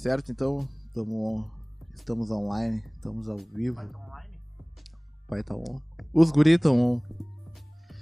Certo, então, tamo, estamos online, estamos ao vivo. Vai tá online? Pai tá on. Os guri tão on.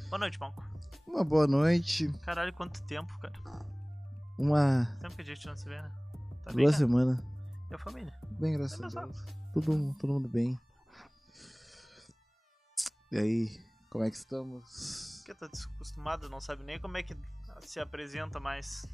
Boa noite, Malco. Uma boa noite, Caralho, quanto tempo, cara. uma. Tempo que a gente não se vê, né? Tá bem, duas cara? semanas. E a família? Bem, graças a Olha só. Deus. Todo, todo mundo bem. E aí, como é que estamos? Porque tá desacostumado, não sabe nem como é que se apresenta mais.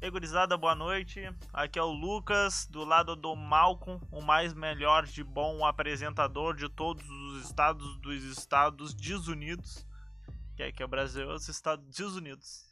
E aí, gurizada, boa noite. Aqui é o Lucas, do lado do Malcolm, o mais melhor de bom apresentador de todos os estados dos Estados Desunidos. Que é que é o Brasil, os Estados Desunidos.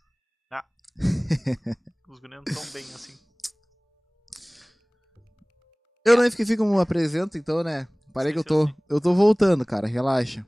Ah. Os guris não tão bem assim. Eu não esqueci como apresento, então, né? Parei que eu tô. Eu tô voltando, cara, relaxa.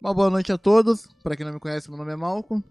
Uma boa noite a todos. Pra quem não me conhece, meu nome é Malcolm.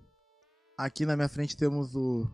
Aqui na minha frente temos o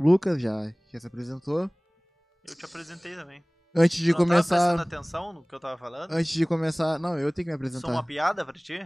Lucas, já, já se apresentou. Eu te apresentei também. Antes de não tava prestando começar. atenção no que eu tava falando? Antes de começar. Não, eu tenho que me Sou apresentar. uma piada pra ti?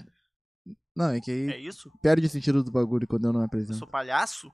Não, é que aí É isso? perde o sentido do bagulho quando eu não me Eu apresento. sou palhaço?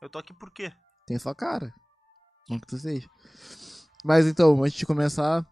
Eu tô aqui por quê? Tem sua cara. Não que tu seja. Mas então, antes de começar,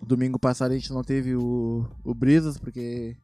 domingo passado a gente não teve o, o Brisas, porque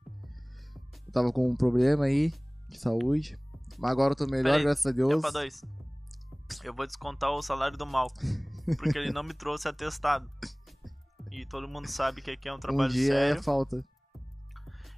eu tava com um problema aí de saúde. Mas agora eu tô melhor, Peraí, graças a Deu Deus. pra dois. Eu vou descontar o salário do Malco. Porque ele não me trouxe atestado. E todo mundo sabe que aqui é um Um trabalho dia sério. é falta.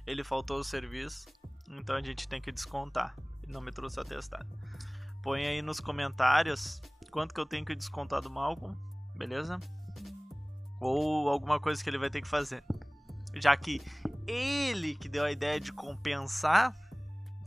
Ele faltou o serviço. Então a gente tem que descontar. Ele não me trouxe atestado. Põe aí nos comentários quanto que eu tenho que descontar do Malcolm. Beleza? Ou alguma coisa que ele vai ter que fazer. Já que ele que deu a ideia de compensar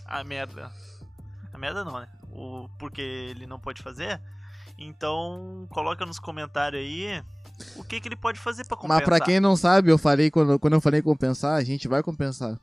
a merda. A merda não, né? O, porque ele não pode fazer. Então, coloca nos comentários aí o que, que ele pode fazer pra compensar. Mas pra quem não sabe, eu falei, quando, quando eu falei compensar, a gente vai compensar.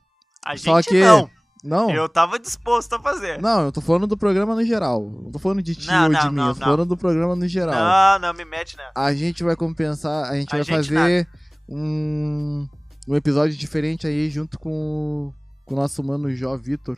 A Só gente que- não. Não, Eu tava disposto a fazer. não, eu tô falando do programa no geral. Não tô falando de ti Não, ou de não, mim, não, eu tô não. falando do programa no geral. Não, não me mete nessa. A gente vai compensar, a gente A vai gente fazer um, um episódio diferente aí junto com, com o nosso mano Jó Vitor,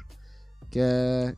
que é,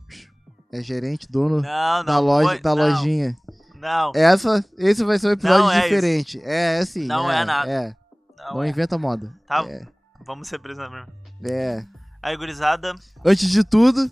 é gerente, dono Não, não. da loja, foi- da não, lojinha. Não, Essa, esse vai ser um episódio é diferente. É, é sim. Não é nada. É, não, é. inventa moda. Tá. É, Vamos ser presos mesmo. é. Aí, gurizada, Antes de tudo,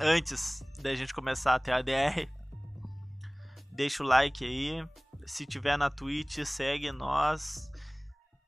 antes da gente começar a ter a DR, deixa o like aí. Se tiver na Twitch, segue nós.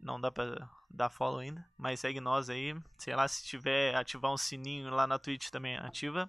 Não dá pra dar follow ainda, mas segue nós aí. Sei lá, se tiver ativar um sininho lá na Twitch também ativa.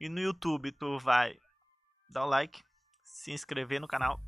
E no YouTube tu vai dar o like, se inscrever no canal,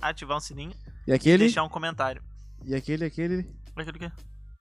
ativar um sininho e e aquele, deixar um comentário. e aquele, aquele Aquilo que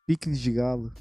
piques de galo.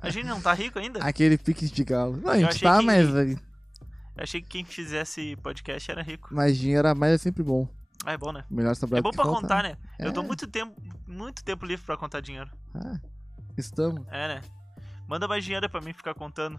A gente não tá rico ainda? Aquele piques de galo. Não, a Eu gente tá, que- mas, Eu achei que quem fizesse podcast era rico. mas dinheiro a mais é sempre bom. Ah, é bom, né? Melhor sobrar É bom pra faltar. contar, né? Eu É. tô muito tempo, muito tempo livre pra contar dinheiro. Ah, estamos. É, né? Manda mais dinheiro pra mim ficar contando.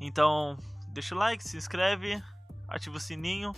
Então, deixa o like, se inscreve, ativa o sininho.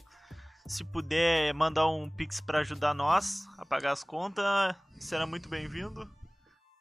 Se puder mandar um pix pra ajudar nós a pagar as contas, será muito bem-vindo.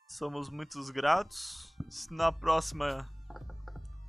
Somos muito gratos. Na próxima,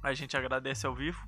a gente agradece ao vivo.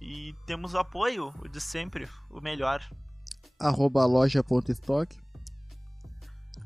E temos o apoio, o de sempre, o melhor. Arroba loja.stock.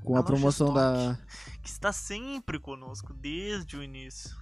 Com a, A promoção da. que está sempre conosco desde o início.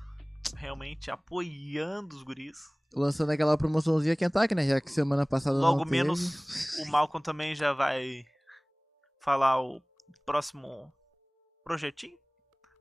Realmente apoiando os guris. Lançando aquela promoçãozinha Kentucky, né? Já que semana passada Logo não teve. menos o Malcolm também já vai falar o próximo projetinho.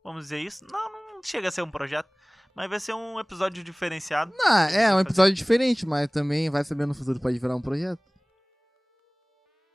Vamos dizer isso. Não, não chega a ser um projeto. Mas vai ser um episódio diferenciado. Não, é um episódio diferente, mas também vai saber no futuro pode virar um projeto.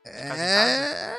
É.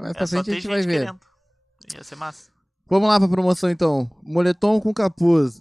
Mais pra É só frente a gente vai ver. querendo. Ia ser massa. Vamos lá pra promoção então. Moletom com capuz.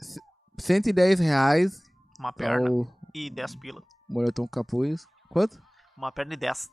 C- 110 reais. Uma perna o e 10 pila. moletom com capuz. Quanto? Uma perna e 10.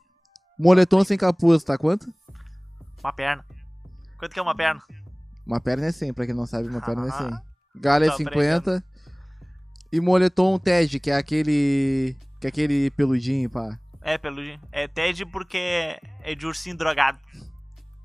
Moletom sem capuz, tá quanto? Uma perna. Quanto que é uma perna? Uma perna é 100, pra quem não sabe, uma perna é Ah, 100. Galha é tô 50. E moletom TED, que é aquele. Que é aquele peludinho, pá. É, peludinho. É TED porque é de ursinho drogado.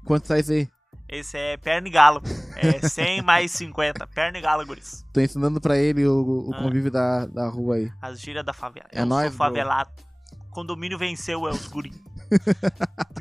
Quanto sai isso aí? Esse é perna e galo. É 100 mais 50. Perna e galo, guris. Tô ensinando pra ele o, o Ah. convívio da, da rua aí. As gírias da favela. É Eu nóis, sou bro. favelado. condomínio venceu, é os guri.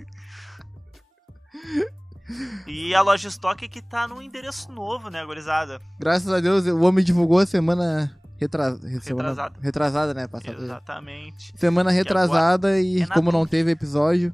e a loja estoque que tá num endereço novo, né, gurizada? Graças a Deus, o homem divulgou a semana, retras... semana Retrasada. retrasada, né? Passada. Exatamente. Semana retrasada e é como não teve episódio,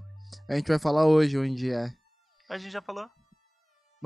a gente vai falar hoje onde é. A gente já falou?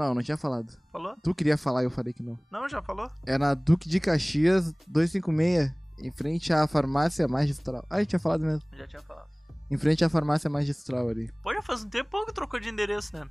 Não, não tinha falado. Falou? Tu queria falar e eu falei que não. Não, já falou? É na Duque de Caxias 256, em frente à farmácia magistral. Ah, a gente tinha falado mesmo. Já tinha falado. Em frente à farmácia magistral ali. Pô, já faz um tempo que trocou de endereço, né?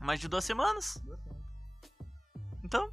Mais de duas semanas. Então.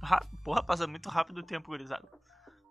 ra- Porra, passa muito rápido o tempo, gurizada.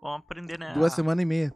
Vamos aprender, né? Duas Ah, semanas e meia.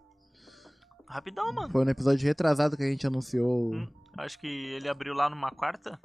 Rapidão, mano. Foi no episódio retrasado que a gente anunciou. Hum. Acho que ele abriu lá numa quarta.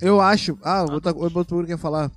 Eu acho. Ah, outra outra coisa que eu ia falar.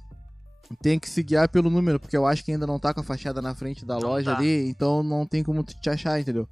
Tem que se guiar pelo número, porque eu acho que ainda não tá com a fachada na frente da Não loja tá. ali, então não tem como te achar, entendeu?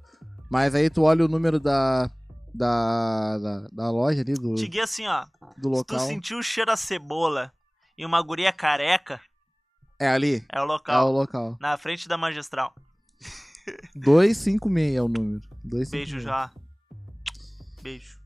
Mas aí tu olha o número da. Da, da, da loja ali, do, Te guia assim, ó. do Se tu local. sentiu o cheiro a cebola e uma guria careca, É ali. é o É local. o local. Na frente da magistral. 256 é o número. 256. Beijo já. Beijo.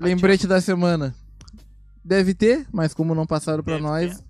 Lembrete da semana. Deve ter, mas como não passaram pra Deve nós,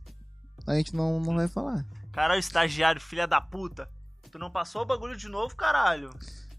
a gente não, não vai falar. Caralho, estagiário, filha da puta. Tu não passou o bagulho de novo, caralho?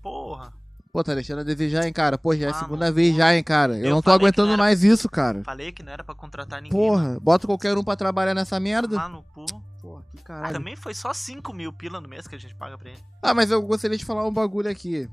Porra. Pô, tá deixando a desejar, hein, cara? Pô, já é a Ah, segunda mano, vez pô. já, hein, cara? Eu, Eu não tô aguentando era- mais isso, cara. Falei que não era pra contratar ninguém. mano. Porra, bota qualquer um pra trabalhar nessa merda. Lá no cu. Porra, que Ah, caralho. também foi só 5 mil pila no mês que a gente paga pra ele. Ah, mas eu gostaria de falar um bagulho aqui.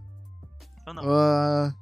Eu não. Ah,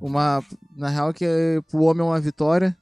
uma. Na real, que é, pro homem é uma vitória.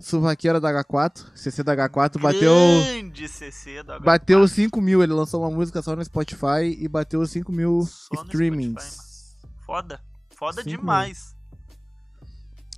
Suvaqueira da H4. CC da H4 bateu. Grande CC do H4. Bateu 5 mil. Ele lançou uma música só no Spotify e bateu 5 mil Só streamings. Spotify, Foda. Foda demais.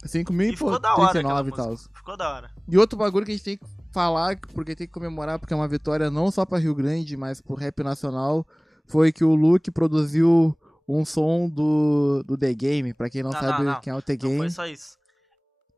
5 mil E e pô, ficou da hora aquela 39 e tal. Ficou da hora. E outro bagulho que a gente tem que falar, porque tem que comemorar, porque é uma vitória não só pra Rio Grande, mas pro rap nacional, foi que o Luke produziu um som do, do The Game. Pra quem não, Não, sabe não, não. quem é o The Não Game. foi só isso.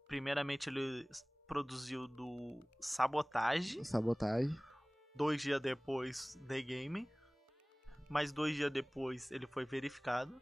Primeiramente ele produziu do Sabotage. Sabotagem. Dois dias depois, The Game. Mais dois dias depois ele foi verificado.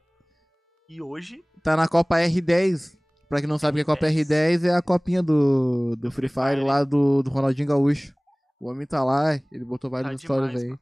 E hoje, Tá na Copa R10. Pra quem não sabe o que é a Copa R10, é a copinha do, do Free Fire Fire. lá do, do Ronaldinho Gaúcho. O homem tá lá, ele botou tá várias histórias demais, aí. mano.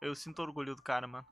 Eu sinto orgulho do cara, mano.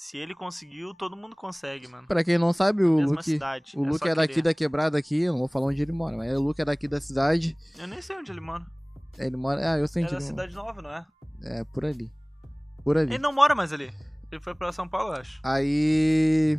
Se ele conseguiu, todo mundo consegue, mano. Pra quem não sabe, o Luke, cidade. o é Luke é daqui querer. da quebrada aqui, eu não vou falar onde ele mora, mas o Luke é daqui da cidade. Eu nem sei onde ele mora. Ele mora. Ah, eu sei É onde ele mora. Cidade Nova, não é? É, por ali. Por ali. Ele não mora mais ali. Ele foi pra São Paulo, eu acho. Aí.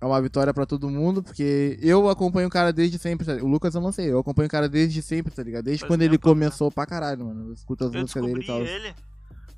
É uma vitória pra todo mundo, porque eu acompanho o cara desde sempre, tá ligado? O Lucas eu não sei, eu acompanho o cara desde sempre, tá ligado? Desde Faz quando ele né? começou pra caralho, mano. Eu escuto as Eu músicas dele e tal. ele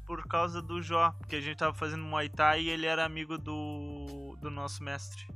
por causa do Jó, porque a gente tava fazendo Muay Thai e ele era amigo do, do nosso mestre.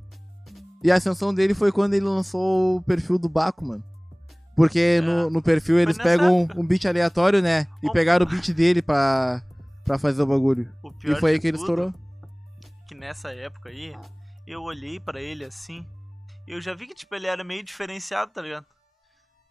E a ascensão dele foi quando ele lançou o perfil do Baco, mano. Porque no, no perfil eles pegam época. um, um beat aleatório, né? E Oh. pegaram o beat dele pra, pra fazer o bagulho. O E foi aí que ele estourou. Que nessa época aí, eu olhei pra ele assim, eu já vi que tipo ele era meio diferenciado, tá ligado?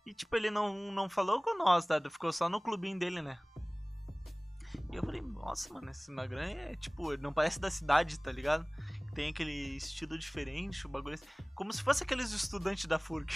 E tipo ele não, não falou com nós, tá? Ficou só no clubinho dele, né? E eu falei, nossa, mano, esse Magran é tipo, não parece da cidade, tá ligado? Tem aquele estilo diferente, o bagulho assim. Como se fosse aqueles estudantes da FURC.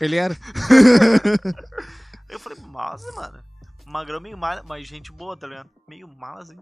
Ele era. Eu falei, mas, mano, Magrão meio mala, mas gente boa, tá ligado? Meio mala, assim.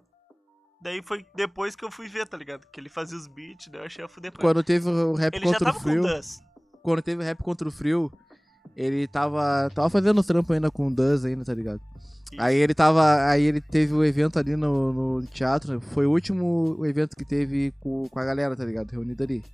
Daí foi depois que eu fui ver, tá ligado? Que ele fazia os beats, daí eu achei a fuder. Quando teve o rap Ele já contra o Frio. Quando teve o rap contra o Frio, ele tava. Tava fazendo os trampos ainda com o Duz ainda, tá ligado? Isso. Aí ele tava. Aí ele teve o evento ali no, no teatro. Foi o último evento que teve com, com a galera, tá ligado? Reunida ali.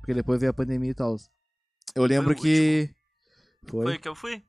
Porque depois veio a pandemia e tal. Eu lembro o que. Foi? Foi que eu fui?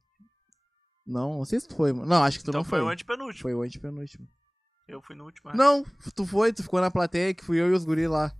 Não, não sei se tu foi, mano. Não, acho que tu Então não foi foi. o antepenúltimo. Foi o antepenúltimo. Eu fui no último. Não, tu foi, tu ficou na plateia, que fui eu e os guri lá.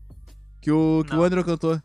Que o, que o. Andrew cantou.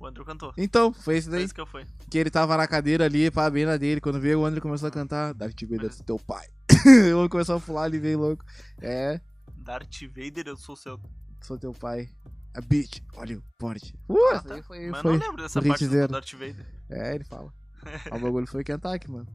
O Andrew cantou. Então, foi esse Foi daí. esse que eu fui. Que ele tava na cadeira ali, pá, bem na dele. Quando veio o Andrew começou a cantar, Darth Vader, Mas- sou teu pai. eu começou a pular ali, veio louco. É, Darth Vader, eu sou seu. sou teu pai. A bitch, olha o porte. Uh, Ah, tá. foi, Mas foi. eu não lembro dessa foi parte do. Darth Vader. É, ele fala. o bagulho foi Kentucky, mano.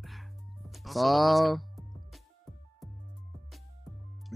Não Só.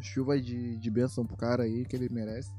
Chuva de, de bênção pro cara aí que ele merece.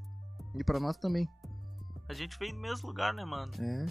E pra nós também. A gente veio do mesmo lugar, né, mano? É.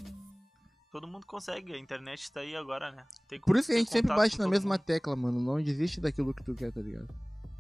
Todo mundo consegue, a internet tá aí agora, né? Tem Por isso que a gente sempre bate na mesma mundo. tecla, mano. Não desiste daquilo que tu quer, tá ligado?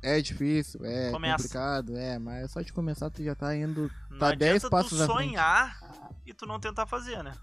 É difícil, é Começa. complicado, é, mas é só de começar tu já tá indo. Não Tá 10 adianta passos tu sonhar e tu não tentar fazer, né?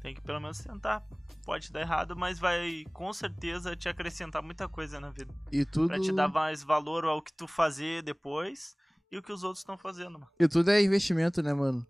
Tem que pelo menos tentar. Pode dar errado, mas vai com certeza te acrescentar muita coisa na vida. E tudo. Pra te dar mais valor ao que tu fazer depois e o que os outros estão fazendo, mano. E tudo é investimento, né, mano?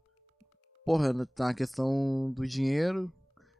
Porra, tá a questão do dinheiro.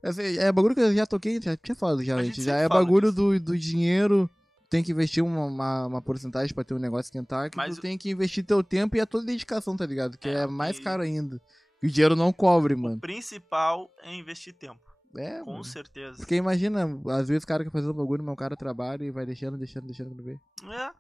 É, é bagulho que eu já toquei, já tinha falado já, A gente. Já é bagulho disso. do, do dinheiro. Tem que investir uma, uma, uma porcentagem pra ter um negócio esquentar. Que Mas tu o- tem que investir teu tempo e a tua dedicação, tá ligado? Que É, é, mais e- caro ainda. Que o dinheiro não cobre, O mano. principal é investir tempo. É, Com mano. certeza. Porque imagina, às vezes o cara quer fazer um bagulho, mas o cara trabalha e vai deixando, deixando, deixando quando vê. É.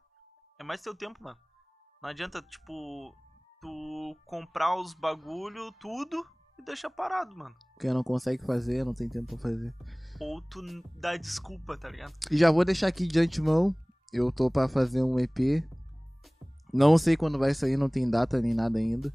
É mais teu tempo, mano. Não adianta, tipo, tu comprar os bagulho, tudo, e deixar parado, mano. Porque não consegue fazer, não tem tempo pra fazer. Ou tu dá desculpa, tá ligado? E já vou deixar aqui de antemão. Eu tô pra fazer um EP. Não sei quando vai sair, não tem data nem nada ainda.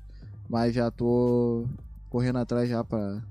Mas já tô correndo atrás já pra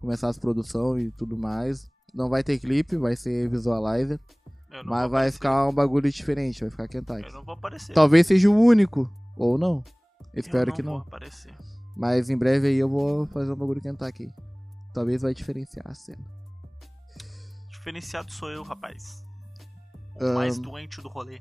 começar as produções e tudo mais. Não vai ter clipe, vai ser visualizer. Não Mas vai ficar um bagulho diferente, vai ficar Kentucky. Eu não vou aparecer. Talvez seja o único, ou não. Espero eu que não não. vou aparecer. Mas em breve aí eu vou fazer um bagulho Kentucky. Talvez vai diferenciar a cena. Diferenciado sou eu, rapaz. O Ahn. mais doente do rolê.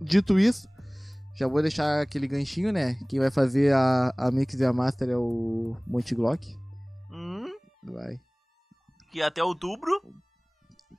Dito isso, já vou deixar aquele ganchinho, né? Quem vai fazer a, a mix e a master é o Monte Glock. Hum, Vai. e até outubro,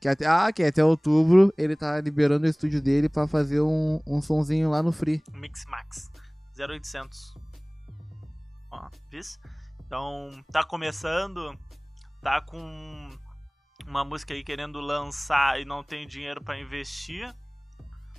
Que até, ah, que até outubro ele tá liberando o estúdio dele pra fazer um, um sonzinho lá no Free. Mix Max 0800. Ó, vis? Então, tá começando, tá com uma música aí querendo lançar e não tem dinheiro pra investir.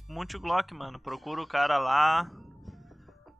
Monte Glock, mano, procura o cara lá,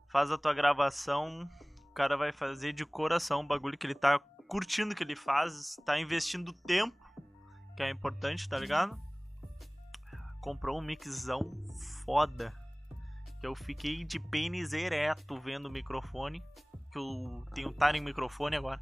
faz a tua gravação, o cara vai fazer de coração o bagulho que ele tá curtindo que ele faz, tá investindo tempo, que é importante, tá ligado? Comprou um mixão foda que eu fiquei de pênis ereto vendo o microfone. Que eu tenho Taren microfone agora.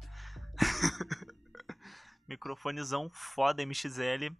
Microfonezão foda MXL.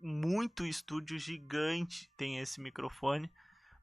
Muito estúdio gigante tem esse microfone.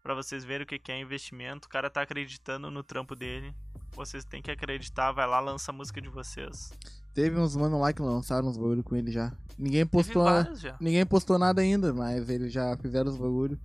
Pra vocês verem o que é investimento. O cara tá acreditando no trampo dele. Vocês têm que acreditar. Vai lá, lança a música de vocês. Teve uns mano lá que lançaram uns bagulho com ele já. Ninguém postou, vários já. ninguém postou nada ainda, mas eles já fizeram os bagulho.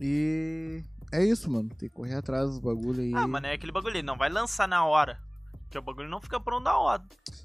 E é isso, mano. Tem que correr atrás dos bagulho aí. Ah, mano, é aquele bagulho. Ele não vai lançar na hora. Porque o bagulho não fica pronto na hora.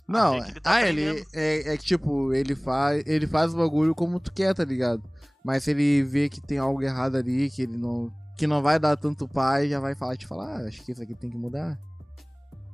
Não, que ele tá ah, ele é, é que tipo, ele faz, ele faz o bagulho como tu quer, tá ligado? Mas se ele vê que tem algo errado ali, que ele não que não vai dar tanto pai, já vai falar te falar, ah, acho que isso aqui tem que mudar.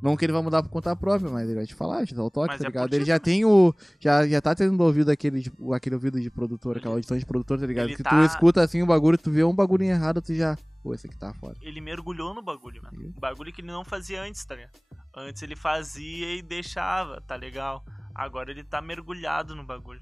Não que ele vai mudar por conta própria, mas ele vai te falar, te dar o toque, Mas tá é ligado? Ele já também. tem o já já tá tendo ouvido aquele de- aquele ouvido de produtor, aquela Ele- audição de produtor, tá ligado? ele Que tá- tu escuta assim o bagulho, tu vê um bagulho errado, tu já, pô, esse aqui tá fora. ele mergulhou no bagulho, mano. Um bagulho que ele não fazia antes, tá ligado? Antes ele fazia e deixava, tá legal? Agora ele tá mergulhado no bagulho.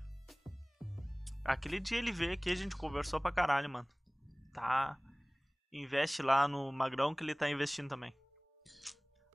Aquele dia ele veio aqui, a gente conversou pra caralho, mano. Tá. Investe lá no Magrão que ele tá investindo também.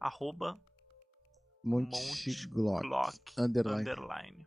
Arroba Monte, Monte Glock. Glock Underline. underline.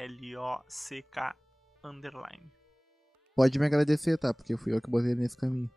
M-O-N-T-G-L-O-C-K underline. Pode me agradecer, tá? Porque fui eu que botei ele nesse caminho.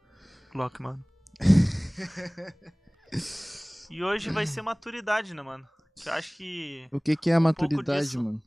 Glock, mano. e hoje vai ser maturidade, né, mano? Que Eu acho que O que que é a maturidade, disso. mano?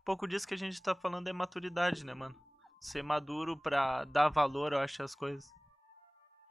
um pouco disso que a gente tá falando é maturidade, né, mano? Ser maduro pra dar valor, eu acho, às coisas.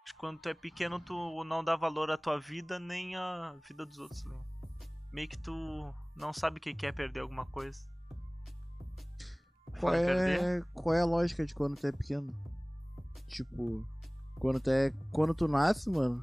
Acho que quando tu é pequeno, tu não dá valor à tua vida nem à vida dos outros, né? Meio que tu não sabe o que que é perder alguma coisa. Qual Fora perder, é, qual é a lógica de quando tu é pequeno? Tipo, quando tu é. Quando tu nasce, mano.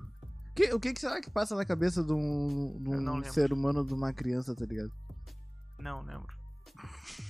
Que, o que, que será que passa na cabeça de um, de um ser humano, de uma criança, tá ligado? Não lembro.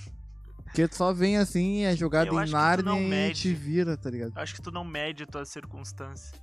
Porque tu só vem assim, é jogado Eu em Nárnia e mede. te vira, tá ligado? Acho que tu não mede a tua circunstância.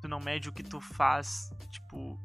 Tu não mede o que tu faz. Tipo.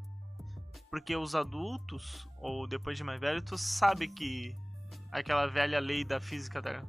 Porque os adultos, ou depois de mais velho, tu sabe que aquela velha lei da física da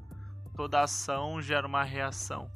toda ação gera uma reação.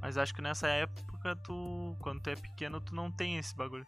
Mas acho que nessa época época, tu. Quando tu é pequeno, tu não tem esse bagulho.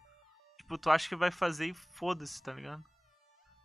Tipo, tu acha que vai fazer e foda-se, tá ligado?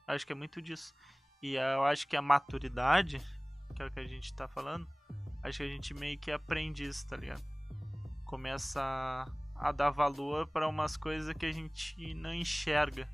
Acho que é muito disso. E eu acho que a maturidade, que é o que a gente tá falando, acho que a gente meio que aprende isso, tá ligado? Começa a, a dar valor para umas coisas que a gente não enxerga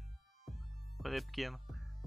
quando é pequeno.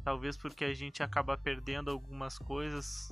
Talvez porque a gente acaba perdendo algumas coisas,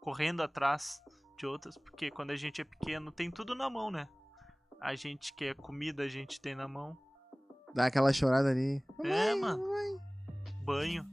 correndo atrás de outras, porque quando a gente é pequeno tem tudo na mão, né? A gente quer comida, a gente tem na mão. Dá aquela chorada ali. É, mano. Banho.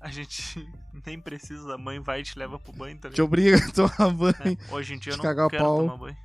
A gente nem precisa, a mãe vai e te leva pro banho, tá Te obriga a tomar banho. É, Hoje em dia eu não quero pau. tomar banho.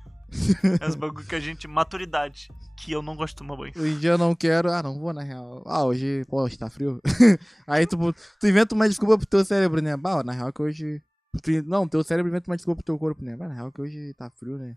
É os bagulho que a gente. Maturidade. Que eu não gosto de tomar banho. Hoje em dia eu não quero. Ah, não vou na real. Ah, hoje, pô, hoje tá frio. Aí tu, tu inventa uma desculpa pro teu cérebro, né? Bah, na real que hoje. tu- Não, teu cérebro inventa uma desculpa pro teu corpo, né? Bah, na real que hoje tá frio, né?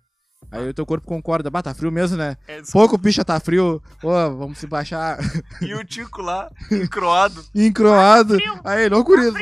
Aí o teu corpo concorda, bah, tá frio mesmo, né? É, Pouco picha tá frio, ô, vamos se baixar. E o Tico lá, encroado. Encroado. frio. Aí ele, ô guriz,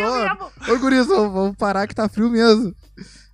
guriz, ó, vamos parar que tá frio mesmo.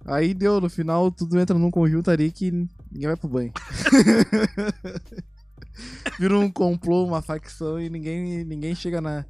Aí deu, no final tudo entra num conjunto ali que ninguém vai pro banho. Vira um complô, uma facção e ninguém, ninguém chega na,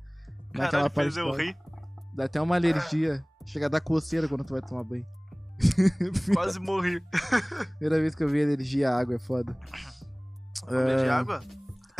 naquela Caralho, parte. fez eu rir. Dá até uma alergia. Chega a dar coceira quando tu vai tomar banho. Quase morri. Primeira vez que eu vi alergia à água é foda. De É, água?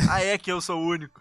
Ah, é que eu sou o único.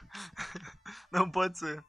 Não pode ser.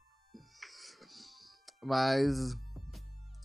Mas.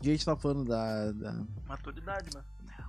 A gente tá falando da. da- Maturidade, mano.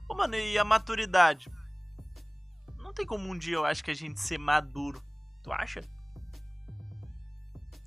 Ô, mano, e a maturidade? Não tem como um dia eu acho que a gente ser maduro. Tu acha?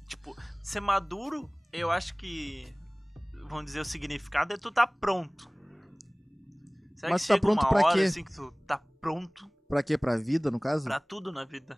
Tipo, ser maduro, eu acho que. Vamos dizer, o significado é tu tá pronto. Será Mas que tá pronto hora quê? assim que tu tá pronto Pra quê? Pra vida, no caso? pra tudo na vida?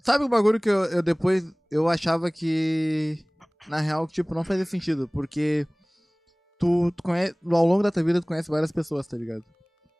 Sabe o bagulho que eu, eu depois eu achava que na real tipo não fazia sentido, porque tu, tu conhece, ao longo da tua vida tu conhece várias pessoas, tá ligado?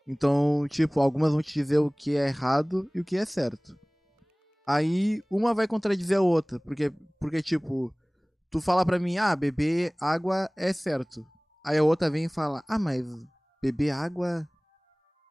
Então, tipo, algumas vão te dizer o que é errado e o que é certo. Aí uma vai contradizer a outra, porque porque tipo, tu fala pra mim: "Ah, beber água é certo". Aí a outra vem e fala: "Ah, mas beber água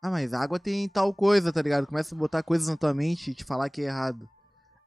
ah, mas água tem tal coisa, tá ligado? Começa a botar coisas na tua mente e te falar que é errado.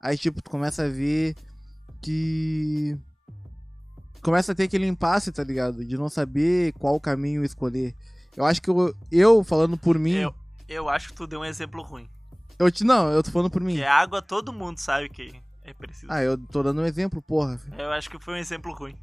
Aí, tipo, tu começa a ver que. Começa a ter aquele impasse, tá ligado? De não saber qual caminho escolher. Eu acho que eu, eu falando por mim. Eu, eu acho que tu deu um exemplo ruim. Eu te, não, eu tô falando por mim. Que água todo mundo sabe que é preciso. Ah, eu tô dando um exemplo, porra. Eu acho que foi um exemplo ruim.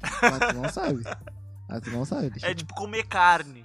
Ah, tu não sabe. Ah, tu não sabe. É tipo comer carne.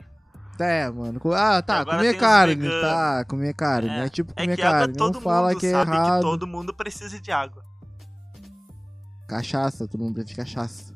É, mano. Ah, tá, Agora comer carne. Tá, comer carne. É, É, tipo É comer que água carne. todo Não fala mundo que é sabe errado. que todo mundo precisa de água. Cachaça, todo mundo precisa de cachaça.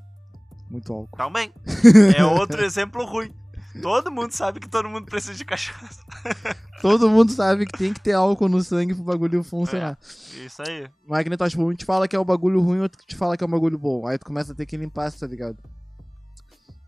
Muito álcool. Também. É outro exemplo ruim. Todo mundo sabe que todo mundo precisa de cachaça. Todo mundo sabe que tem que ter álcool no sangue pro bagulho funcionar. Isso aí. Mas que nem tu, tipo, um te fala que é um bagulho ruim, outro te fala que é um bagulho bom. Aí tu começa a ter aquele impasse, tá ligado?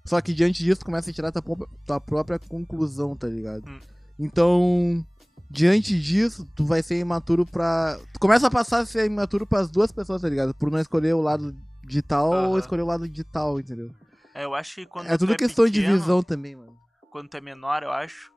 Só que diante disso, tu começa a tirar tua, pró- tua própria conclusão, tá ligado? Hum. Então, diante disso, tu vai ser imaturo pra. Tu começa a passar a ser imaturo pras duas pessoas, tá ligado? Por não escolher o lado de tal ou escolher o lado de tal, entendeu? É, eu acho que quando é tu tudo questão de pequeno, visão também, mano. Quando tu é menor, eu acho.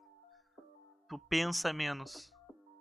Tu pensa menos.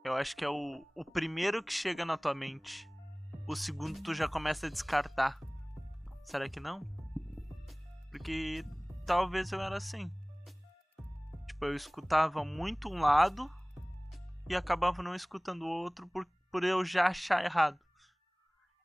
Eu acho que é o, o primeiro que chega na tua mente. O segundo tu já começa a descartar. Será que não? Porque talvez eu era assim. Tipo, eu escutava muito um lado e acabava não escutando o outro por, por eu já achar errado.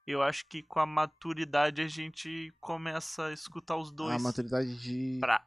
Eu acho que com a maturidade a gente começa a escutar os dois. A maturidade de Pra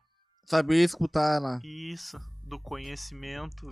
saber escutar lá. isso, do conhecimento,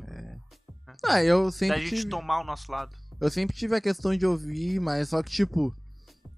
Ah, eu da sempre gente tive... tomar o nosso lado. Eu sempre tive a questão de ouvir, mas só que, tipo,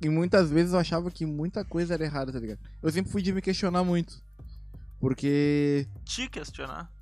e muitas vezes eu achava que muita coisa era errada, tá ligado? Eu sempre fui de me questionar muito. Porque. Te questionar.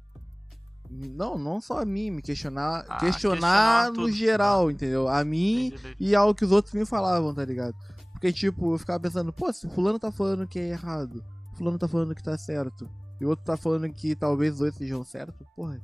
Não, não só a mim, me questionar. Ah, questionar questionar no tudo. geral, entendeu? A mim entendi. e ao que os outros me falavam, tá ligado? Porque, tipo, eu ficava pensando, pô, se fulano tá falando que é errado, fulano tá falando que tá certo, e o outro tá falando que talvez os dois sejam certos, porra.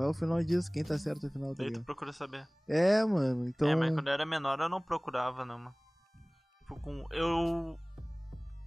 Qual é o final disso? Quem tá certo no final, tá Daí tu procura saber. É, mano, então. É, mas quando eu era menor eu não procurava, não, mano. Tipo, com... Eu.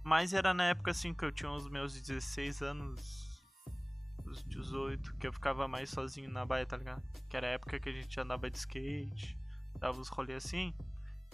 Mas era na época assim que eu tinha os meus 16 anos. os 18, que eu ficava mais sozinho na baia, tá ligado? Que era a época que a gente andava de skate, dava os rolês assim.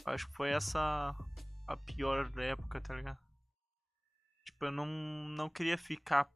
Acho que foi essa a pior época, tá ligado? Tipo, eu não, não queria ficar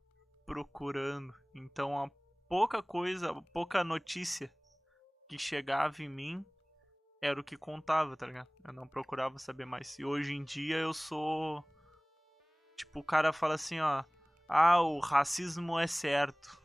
procurando. Então, a pouca coisa, pouca notícia que chegava em mim era o que contava, tá ligado? Eu não procurava saber mais. E hoje em dia eu sou. Tipo, o cara fala assim, ó. Ah, o racismo é certo.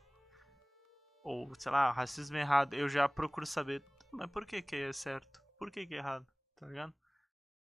Ou, sei lá, racismo é errado. Eu já procuro saber. Mas por que, que é certo? Por que, que é errado? Tá ligado?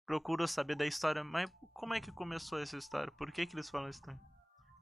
Procuro saber da história. Mas como é que começou essa história? Por que, que eles falam isso?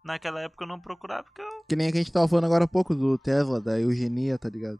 Naquela época eu não procurava porque eu. Que nem a que a gente tava falando agora há pouco do Tesla, da eugenia, tá ligado?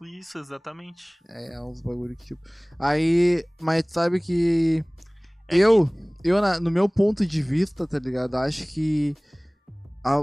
Isso, exatamente. É, é uns bagulho que tipo. Aí, mas sabe que. É eu, eu na- no meu ponto de vista, tá ligado? Acho que. A,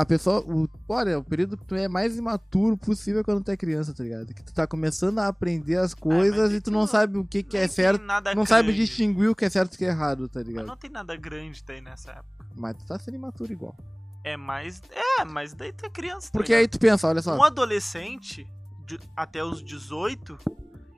a pessoa. O, olha, o período que tu é mais imaturo possível quando tu é criança, tá ligado? Que tu tá começando a aprender as coisas mas e tu não isso sabe o que, que é certo. Não sabe grande. distinguir o que é certo e o que é errado, tá Mas ligado? não tem nada grande daí nessa época. Mas tu tá sendo imaturo igual. É mais. É, mas daí tu é criança. tá Porque ligado? aí tu pensa, olha só. Um adolescente, de- até os 18,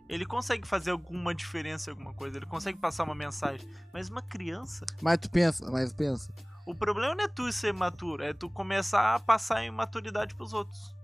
ele consegue fazer alguma diferença alguma coisa, ele consegue passar uma mensagem. Mas uma criança, Mas tu pensa, mas pensa. O problema não é tu ser maturo, é tu começar a passar a imaturidade pros outros.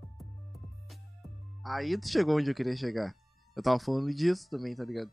Aí tu chegou onde eu queria chegar. Eu tava falando disso também, tá ligado?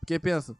Porque pensa.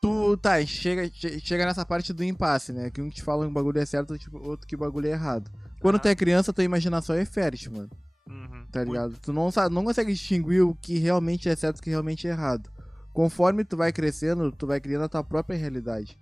Tu, tá, chega, che- chega nessa parte do impasse, né? Que um te fala que o bagulho é certo, tipo, outro que o bagulho é errado. Quando tu é criança, tua imaginação é fértil, mano. Uhum. Tá ligado? Tu não, sabe, não consegue distinguir o que realmente é certo e o que realmente é errado. Conforme tu vai crescendo, tu vai criando a tua própria realidade.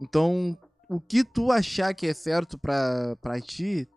Então, o que tu achar que é certo pra, pra ti,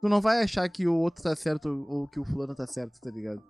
tu não vai achar que o outro tá certo ou que o fulano tá certo, tá ligado?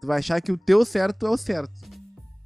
Tu vai achar que o teu certo é o certo.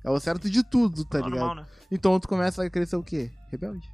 É o certo de tudo, tá ligado? Normal, né? Então tu começa a crescer o quê? Rebelde.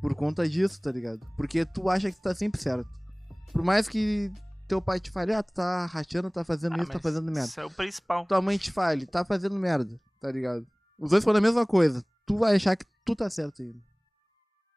Por conta disso, tá ligado? Porque tu acha que tu tá sempre certo. Por mais que teu pai te fale, ah, tu tá rachando, tá fazendo Ah, isso, tá fazendo merda. Isso é o principal. Tua mãe te fale, tá fazendo merda, tá ligado? Os dois falam a mesma coisa. Tu vai achar que tu tá certo ainda.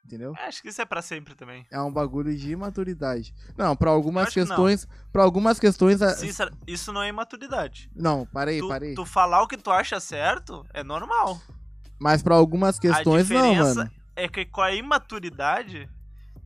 Entendeu? Acho que isso é pra sempre também. É um bagulho de imaturidade. Não, pra algumas questões. Pra algumas questões. a- Sincera- isso não é imaturidade. Não, parei, Tu, parei. tu falar o que tu acha certo é normal. Mas pra algumas questões, não, mano. é que com a imaturidade,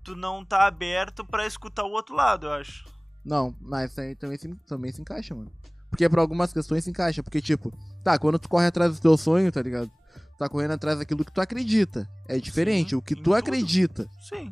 tu não tá aberto pra escutar o outro lado, eu acho. Não, mas aí também se, também se encaixa, mano. Porque pra algumas questões se encaixa. Porque, tipo, tá, quando tu corre atrás do teu sonho, tá ligado? Tu tá correndo atrás daquilo que tu acredita. É diferente. Sim, o que tu tudo. acredita. Sim.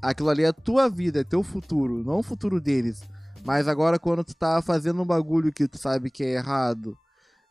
Aquilo ali é a tua vida, é teu futuro, não o futuro deles. Mas agora quando tu tá fazendo um bagulho que tu sabe que é errado,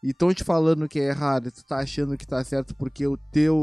e tão te falando que é errado, e tu tá achando que tá certo porque o teu.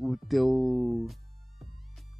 o teu.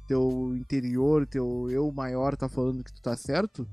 teu interior, teu eu maior tá falando que tu tá certo,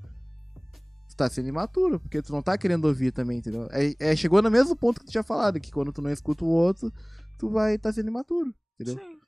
tu tá sendo imaturo, porque tu não tá querendo ouvir também, entendeu? É, é- chegou no mesmo ponto que tu tinha falado, que quando tu não escuta o outro, tu vai tá sendo imaturo, entendeu? Sim.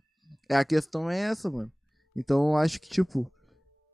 É, a questão é essa, mano. Então eu acho que, tipo,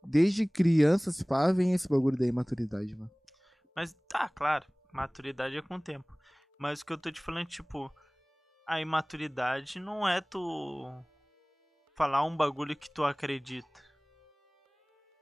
desde criança, se pá, vem esse bagulho da imaturidade, mano. Mas tá, claro, maturidade é com o tempo. Mas o que eu tô te falando, tipo, a imaturidade não é tu falar um bagulho que tu acredita.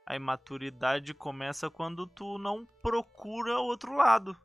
A imaturidade começa quando tu não procura outro lado.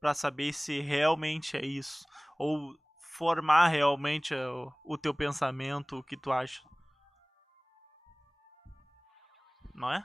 Pra saber se realmente é isso. Ou formar realmente o, o teu pensamento, o que tu acha. Não é?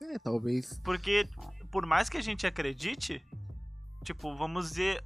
É, talvez. Porque, por mais que a gente acredite, tipo, vamos dizer.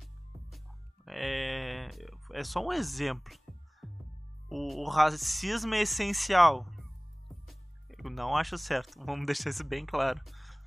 É, é só um exemplo. O, o racismo é essencial. Eu não acho certo. Vamos deixar isso bem claro.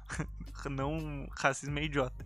Não, racismo é idiota.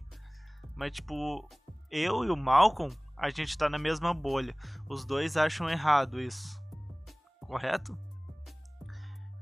Mas, tipo, eu e o Malcolm, a gente tá na mesma bolha. Os dois acham errado isso. Correto?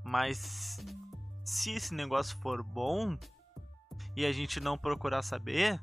Mas se esse negócio for bom e a gente não procurar saber,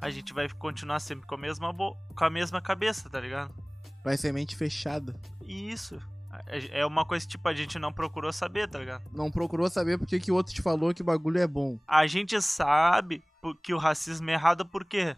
a gente vai continuar sempre com a mesma, com a mesma cabeça, tá ligado? Vai ser mente fechada. E isso. É é uma coisa que, tipo, a gente não procurou saber, tá ligado? Não procurou saber porque que o outro te falou que o bagulho é bom. A gente sabe que o racismo é errado por quê?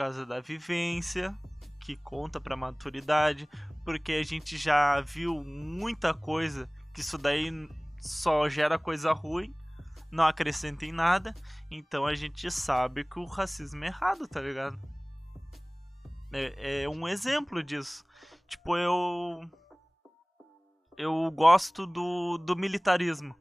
Causa da vivência, que conta pra maturidade, porque a gente já viu muita coisa que isso daí só gera coisa ruim, não acrescenta em nada, então a gente sabe que o racismo é errado, tá ligado? É, é um exemplo disso. Tipo, eu. Eu gosto do, do militarismo.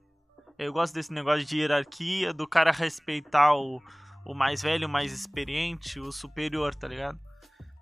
Eu gosto desse negócio de hierarquia, do cara respeitar o, o mais velho, o mais experiente, o superior, tá ligado?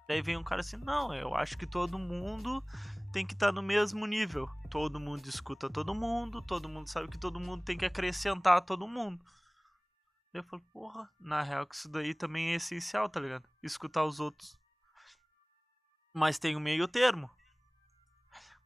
Daí vem um cara assim, não, eu acho que todo mundo tem que estar tá no mesmo nível. Todo mundo escuta todo mundo, todo mundo sabe que todo mundo tem que acrescentar todo mundo. Eu falo, porra, na real que isso daí também é essencial, tá ligado? Escutar os outros. Mas tem um meio termo.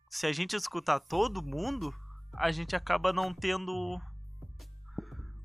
Se a gente escutar todo mundo, a gente acaba não tendo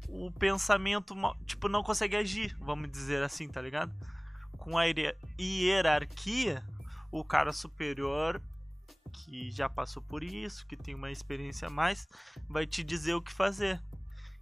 o pensamento, tipo, não consegue agir, vamos dizer assim, tá ligado? Com a hierarquia, o cara superior que já passou por isso, que tem uma experiência a mais, vai te dizer o que fazer.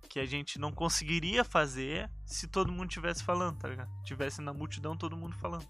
Que a gente não conseguiria fazer se todo mundo tivesse falando, tá ligado? Tivesse na multidão todo mundo falando.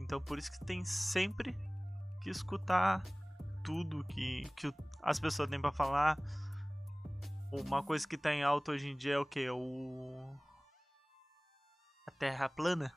Então por isso que tem sempre que escutar tudo que, que as pessoas têm para falar. Uma coisa que tá em alta hoje em dia é o que? O. A Terra plana.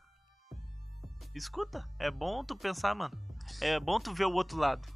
Escuta, é bom tu pensar, mano. É bom tu ver o outro lado.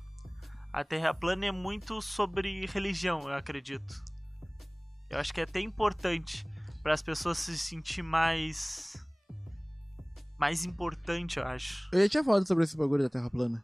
A Terra plana é muito sobre religião, eu acredito. Eu acho que é até importante para as pessoas se sentir mais mais importante, eu acho. Eu já tinha falado sobre esse bagulho da Terra plana.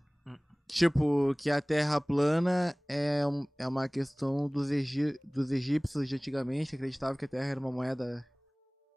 Tipo, que a Terra plana é, um, é uma questão dos, egi dos egípcios de antigamente, que acreditavam que a Terra era uma moeda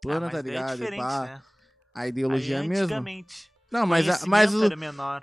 plana, ah, tá é ligado? É né? A ideologia é a mesma. Não, mas, a, mas, o,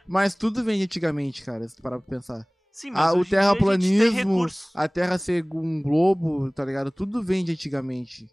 mas tudo vem de antigamente, cara, se tu parar pra pensar. Sim, mas a, o terraplanismo, a, a Terra ser um globo, tá ligado? Tudo vem de antigamente.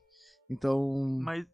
Então. Mas,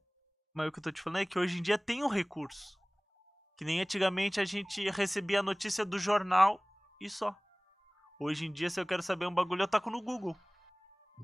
mas o que eu tô te falando é que hoje em dia tem um recurso. Que nem antigamente a gente recebia a notícia do jornal e só. Hoje em dia, se eu quero saber um bagulho, eu taco no Google.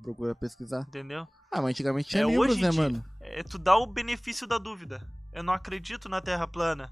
Procura pesquisar. Entendeu? Ah, mas antigamente tinha é, livros, né, dia, mano? É, tu dá o benefício da dúvida. Eu não acredito na Terra plana.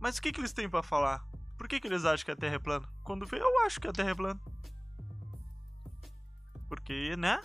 Mas o que, que eles têm para falar? Por que, que eles acham que a Terra é plana? Quando vê, eu acho que a Terra é plana. Porque, né?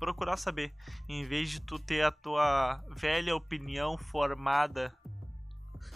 Procurar saber. Em vez de tu ter a tua velha opinião formada.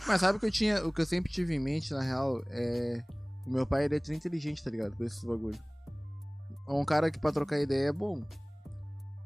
Mas sabe o que eu tinha. O que eu sempre tive em mente, na real, é. O meu pai ele é inteligente, tá ligado? Com esses bagulho. É um cara que pra trocar ideia é bom.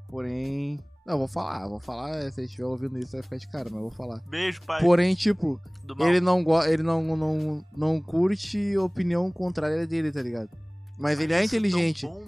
Porém, não, vou falar, vou falar, se ele estiver ouvindo isso vai ficar de cara, mas eu vou falar. Beijo, pai. Porém, tipo, ele não ele não, não, não curte opinião contrária dele, tá ligado? Mas, ele é inteligente. Bom,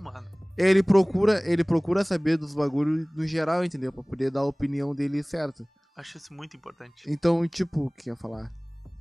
ele procura, ele procura saber dos bagulhos no geral, entendeu? Pra poder dar a opinião dele certa. Acho isso muito importante. Então, tipo, o que ia falar?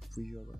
Fugiu agora.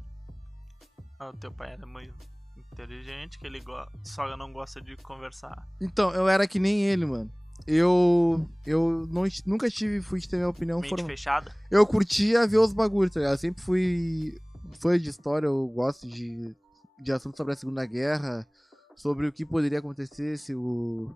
Ah, o teu pai era muito inteligente, que ele go só não gosta de conversar. Então, eu era que nem ele, mano eu eu não, nunca tive, fui ter minha opinião Mente formada. fechada? Eu curtia ver os bagulhos, tá ligado? Eu sempre fui fã de história, eu gosto de, de assuntos sobre a Segunda Guerra, sobre o que poderia acontecer se o,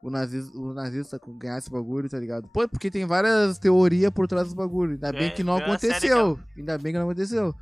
o, nazis, o nazista ganhasse o bagulho, tá ligado? Pô, porque tem várias teorias por trás dos bagulhos. Ainda bem é, que não aconteceu. Ainda bem que não aconteceu.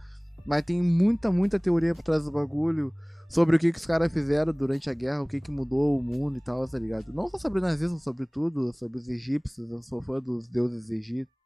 Mas tem muita, muita teoria por trás do bagulho sobre o que, que os caras fizeram durante a guerra, o que, que mudou o mundo e tal, tá ligado? Não só sobre o nazismo, sobre tudo, sobre os egípcios, eu sou fã dos deuses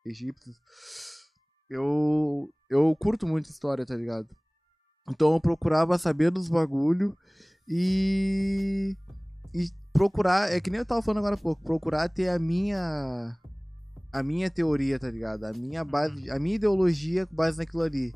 egípcios. Eu, eu curto muito história, tá ligado? Então eu procurava saber dos bagulho e. E procurar, é que nem eu tava falando agora há pouco, procurar ter a minha. A minha teoria, tá ligado? A minha base, a minha ideologia com base naquilo ali.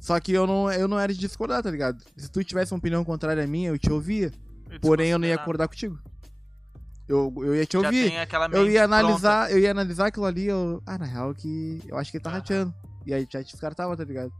Só que eu não, eu não era de discordar, tá ligado? Se tu tivesse uma opinião contrária à minha, eu te ouvia. Eu porém, eu não ia acordar contigo. Eu, eu ia te Já ouvir. eu ia analisar, pronta. eu ia analisar aquilo ali, eu. Ah, na real que. Eu acho que ele tá uhum. rateando. E aí já te descartava, tá ligado?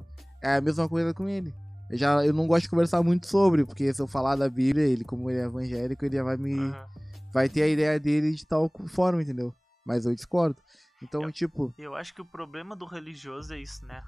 É a mesma coisa com ele. Eu, já, eu não gosto de conversar muito sobre, porque se eu falar da Bíblia, ele, como ele é evangélico, ele vai me. Uhum. Vai ter a ideia dele de tal forma, entendeu? Mas eu discordo. Então, eu, tipo. Eu acho que o problema do religioso é isso, né?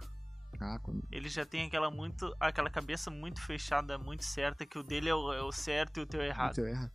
Ah, quando... Ele já tem aquela muito aquela cabeça muito fechada, muito certa, que o dele é o, é o certo e o teu é errado. O teu é errado.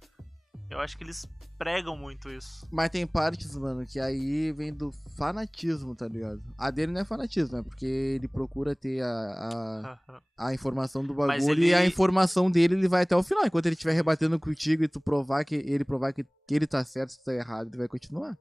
Eu acho que eles pregam muito isso. Mas tem partes, mano, que aí vem do fanatismo, tá ligado? A dele não é fanatismo, é porque ele procura ter a, a, a informação do Mas bagulho ele- e a informação dele ele vai até o final. Enquanto ele estiver rebatendo contigo e tu provar que ele provar que, que ele tá certo, tu tá errado, ele vai continuar.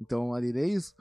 Então a dele é isso.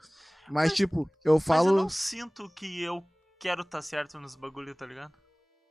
Mas, Mas- tipo, eu Mas falo. eu não sinto que eu quero estar certo nos bagulho, tá ligado?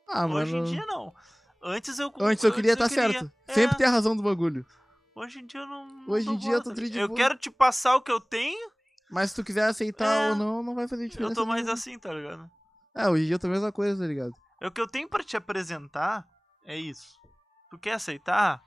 Ah, mano. Hoje em dia não. Antes eu Antes eu queria estar queria. certo. É, Sempre ter a razão do bagulho. Hoje em dia eu não. Hoje em dia eu tô tri de ligado? Eu boa. quero te passar o que eu tenho, Mas se tu quiser aceitar É. ou não, não vai fazer diferença. eu tô mais nenhuma. assim, tá ligado? É, hoje em dia eu tô a mesma coisa, tá ligado? É O que eu tenho pra te apresentar é isso. Tu quer aceitar?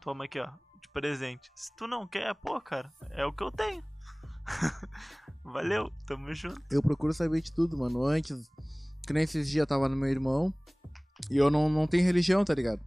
Toma aqui, ó, de presente. Se tu não quer, pô, cara, é o que eu tenho. Valeu, tamo junto. Eu procuro saber de tudo, mano. Antes, que nem esses dias eu tava no meu irmão. E eu não, não tenho religião, tá ligado?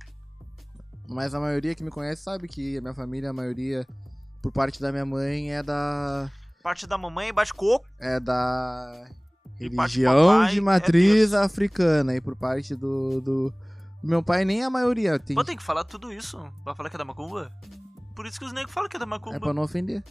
Mas a maioria que me conhece sabe que a minha família, a maioria, por parte da minha mãe, é da. Parte da mamãe bate coco. É da. Religião papai de é matriz berço. africana. E por parte do, do. meu pai, nem a maioria. Tem, Pô, tem que falar tudo isso. Vai falar que é da macumba? Por isso que os negros falam que é da macumba. é pra não ofender.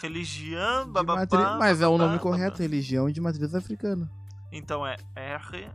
Religião, De bababá, matri- Mas é o nome correto, babá. religião de matriz africana. Então é R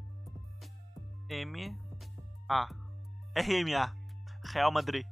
M A. RMA. Real Madrid.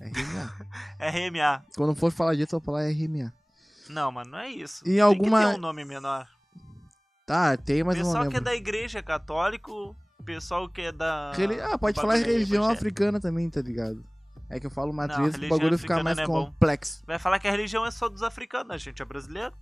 RMA. RMA. Quando for falar disso, eu vou falar RMA. Não, mano, não é isso. E Tem alguma- que ter um nome menor. Tá, tem, mas eu não pessoal que é da igreja católico, pessoal que é da. Reli- Ah, pode falar religião africana também, tá ligado? É que eu falo matriz, o bagulho fica mais é bom. complexo. Vai falar que a religião é só dos africanos, a gente é brasileiro.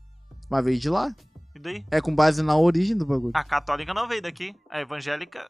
Mas veio de lá. E daí? É com base na origem do bagulho. A católica não veio daqui. A evangélica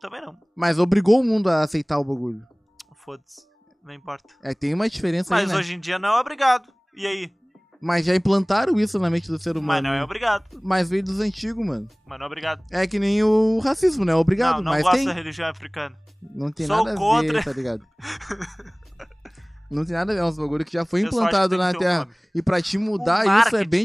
também não. Mas obrigou o mundo a aceitar o bagulho. Foda-se. Não importa. É, tem uma diferença aí, Mas né? hoje em dia não é obrigado. E aí? Mas já implantaram isso na mente do ser Mas humano. não é obrigado. Mas veio dos antigos, mano. Mas não é obrigado. É que nem o racismo, né? Obrigado, não, não mas gosto tem. da religião africana. Não tem Sou nada a contra. ver, tá ligado? não tem nada a ver, é uns bagulho que já foi Eu implantado na ter um Terra. e pra te mudar isso é bem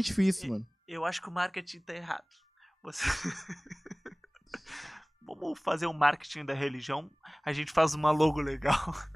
difícil, mano. Eu acho que o marketing tá errado. Você... Vamos fazer um marketing da religião. A gente faz uma logo legal.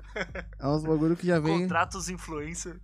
É uns bagulho que já vem. Contrata os influencers.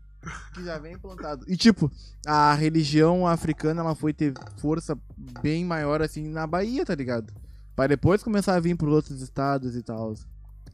que já vem implantado. E tipo, a religião africana ela foi ter força bem maior assim na Bahia, tá ligado? Pra depois começar a vir por outros estados e tal.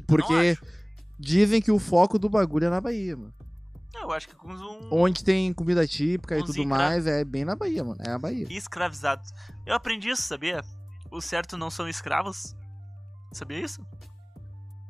Porque dizem que o foco do bagulho é na Bahia, mano. Eu acho que com um Onde tem comida típica e tudo mais é bem na Bahia, mano. É a Bahia. escravizados. Eu aprendi isso, sabia? O certo não são escravos. Sabia isso?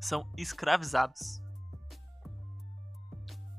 São escravizados.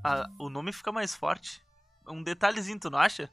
Ah, o nome fica mais forte. Um detalhezinho, tu não acha?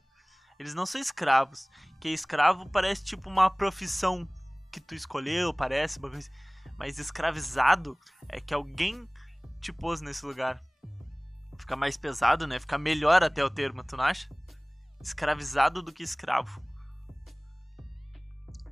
Eles não são escravos. Que escravo parece tipo uma profissão que tu escolheu, parece. Mas escravizado é que alguém te pôs nesse lugar. Fica mais pesado, né? Fica melhor até o termo, tu não acha? Escravizado do que escravo.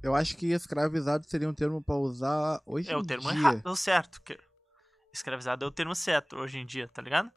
Eu acho que escravizado seria um termo pra usar hoje É o em termo dia. errado, o certo. que- Escravizado é o termo certo hoje em dia, tá ligado?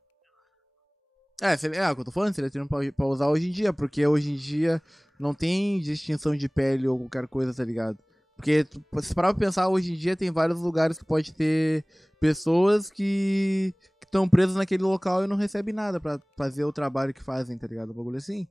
É, seria, é, o que eu tô falando, seria termo pra, pra usar hoje em dia, porque hoje em dia não tem distinção de pele ou qualquer coisa, tá ligado? Porque, tu- se parar pra pensar, hoje em dia tem vários lugares que pode ter pessoas que estão presas naquele local e não recebem nada pra fazer o trabalho que fazem, tá ligado? Um bagulho assim.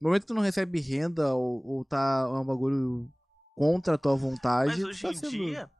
No momento que tu não recebe renda ou, ou tá é um bagulho contra a tua vontade, Mas hoje tá em sendo- dia,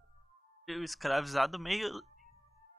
o escravizado meio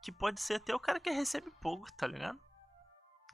que pode ser até o cara que recebe pouco, tá ligado?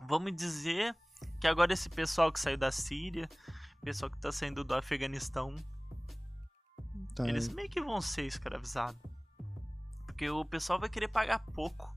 Vamos dizer que agora esse pessoal que saiu da Síria, pessoal que tá saindo do Afeganistão, tá, eles meio que vão ser escravizados. Porque o pessoal vai querer pagar pouco.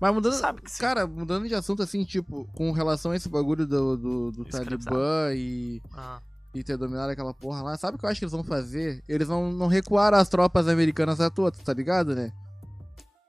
Mas mudando, Sabe que cara, mudando de assunto assim, tipo, com relação a esse bagulho do, do, do. Talibã e, Ah, e ter dominado aquela porra lá, sabe o que eu acho que eles vão fazer? Eles vão não recuar as tropas americanas a todas, tá ligado, né?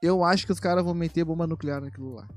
Eu acho que os caras vão meter bomba nuclear naquilo lá.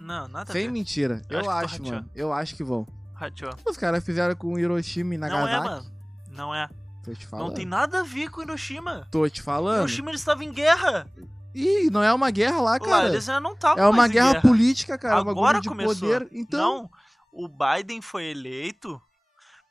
não, nada Sem a ver. mentira. Eu Eu, acho acho, mano. Eu acho que vão. Rachou. Os caras fizeram com Hiroshima e Não Nagasaki. é, mano. Não é. Tô te falando. Não tem nada a ver com Hiroshima. Tô te falando. Hiroshima eles estavam em guerra. Ih, não é uma guerra lá, Lá, cara. eles já não estavam É uma em guerra, política, cara. um Agora começou. poder. Então. Não, o Biden foi eleito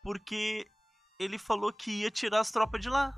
porque ele falou que ia tirar as tropas de lá.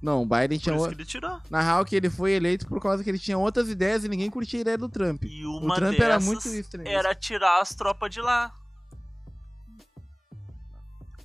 Não, o Biden Por tinha. isso o- que ele tirou. Na real, que ele foi eleito por causa que ele tinha outras ideias e ninguém curtia a ideia do Trump. E O uma Trump dessas era muito extremista. era tirar as tropas de lá.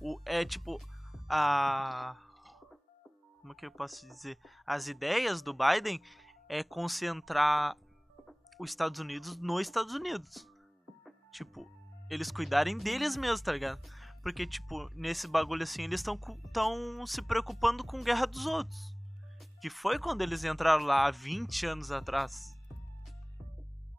O, é tipo, a. Como que eu posso dizer? As ideias do Biden é concentrar os Estados Unidos nos Estados Unidos. Tipo, eles cuidarem deles mesmos, tá ligado? Porque, tipo, nesse bagulho assim, eles estão tão se preocupando com guerra dos outros. Que foi quando eles entraram lá há 20 anos atrás.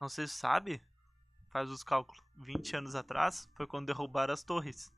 Não sei se sabe, faz os cálculos. 20 anos atrás foi quando derrubaram as torres.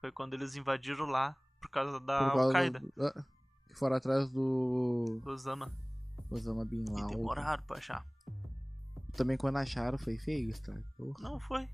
Foi quando eles invadiram lá por causa da Al-Qaeda. ah, que foram atrás do Osama. Osama Bin E Laden. demoraram pra achar. Também quando acharam foi feio, tá? Porra. Não foi.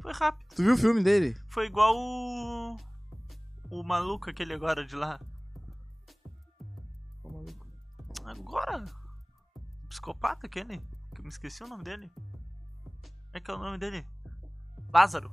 Foi rápido. Tu viu o filme dele? Foi igual o. O maluco aquele agora de lá. Agora? O psicopata aquele? Que eu me esqueci o nome dele. Como é que é o nome dele? Lázaro.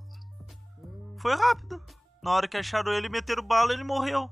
Foi rápido. Na hora que acharam ele e meteram bala, ele morreu.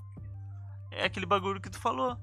É aquele bagulho que tu falou.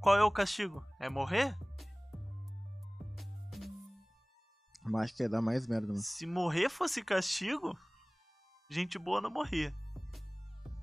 Qual é o castigo? É morrer? Eu acho que ia dar mais merda, mano. Se morrer fosse castigo, gente boa não morria.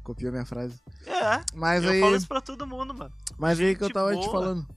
Copiou minha frase. É, Mas eu aí, falo isso pra todo mundo, mano. mas aí que eu gente tava te boa. falando.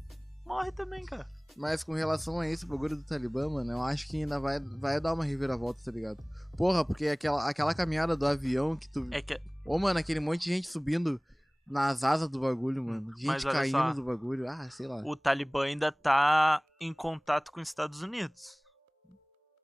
Morre também, cara. Mas com relação a esse bagulho do Talibã, mano, eu acho que ainda vai, vai dar uma reviravolta, tá ligado? Porra, porque aquela, aquela caminhada do avião que tu. É que Ô, mano, aquele monte de gente subindo nas asas do bagulho, mano. Gente Mas caindo só. do bagulho. Ah, sei lá. o Talibã ainda tá em contato com os Estados Unidos.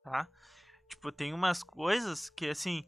Tá? Tipo, tem umas coisas que assim.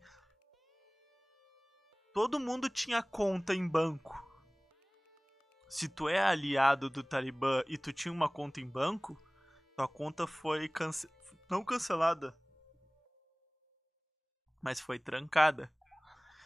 Todo mundo tinha conta em banco. Se tu é aliado do Talibã e tu tinha uma conta em banco, tua conta foi cance... não cancelada, mas foi trancada.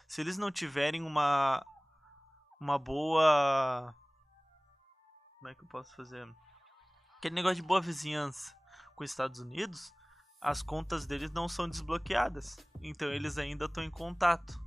Se eles não tiverem uma uma boa como é que eu posso fazer? Aquele negócio de boa vizinhança com os Estados Unidos, as contas deles não são desbloqueadas. Então eles ainda estão em contato.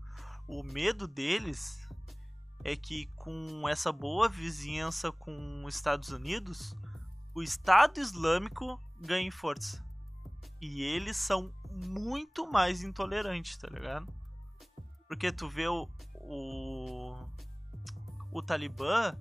O medo deles é que com essa boa vizinhança com os Estados Unidos, o Estado Islâmico ganhe força. E eles são muito mais intolerantes, tá ligado? Porque tu vê o, o, o Talibã,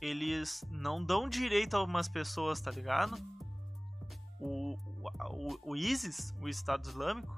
eles não dão direito a algumas pessoas, tá ligado? O, o, o ISIS, o Estado Islâmico,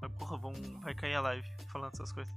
mas porra, vão, vai cair a live falando essas coisas.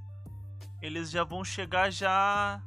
Eles já vão chegar já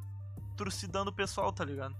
trucidando o pessoal, tá ligado?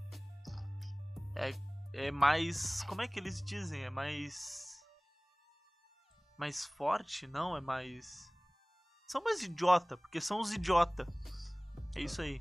É, é mais. Como é que eles dizem? É mais. Mais forte? Não, é mais. São mais idiota, porque são os idiota. É isso aí.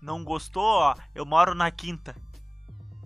Não gostou, ó? Eu moro na quinta.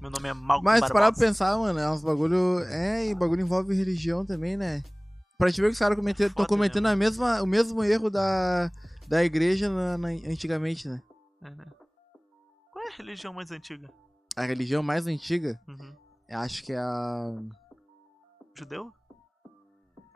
Meu nome é Malcolm Mas Barbosa. parar pra pensar, mano, é uns bagulho. É, e bagulho envolve religião também, né? Pra te ver que os caras cometeram- tão Foda, né, cometendo a mesma, o mesmo erro da, da igreja na- na- antigamente, né? É, né? Qual é a religião mais antiga? A religião mais antiga, Uhum. eu acho que é a. Judeu?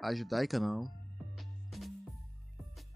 A judaica, não.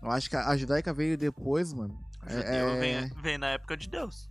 Eu acho que a, a judaica veio depois, mano. É- Judeu é- vem, vem na época de Deus.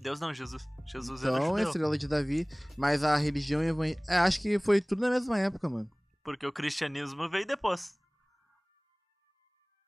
Deus não, Jesus. Jesus era Então, é judeu. estrela de Davi. Mas a religião evangélica. É, acho que foi tudo na mesma época, mano. Porque o cristianismo veio depois.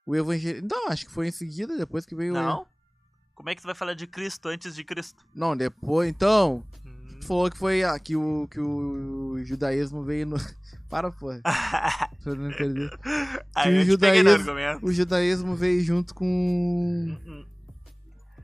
O evangelho. Não, acho que foi em seguida, depois que veio. o- Não? Como é que tu vai falar de Cristo antes de Cristo? Não, depois. Então, Hum. tu falou que foi ah, que, o, que o judaísmo veio no. Para, porra. Pra não perder. Aí o judaísmo-. O judaísmo veio junto com. Hum, hum.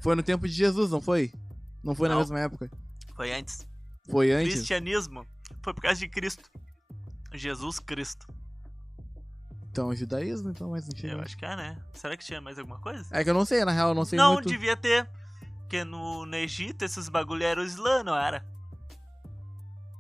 Foi no tempo de Jesus, não foi? Não foi na Não. mesma época? Foi antes. Foi antes? Cristianismo foi por causa de Cristo. Jesus Cristo. Então, judaísmo, então, mais antigo. Eu acho que é, né? Será que tinha mais alguma coisa? É que eu não sei, na real, eu não sei não, muito. devia ter. Porque no, no Egito esses bagulho eram islã, não era?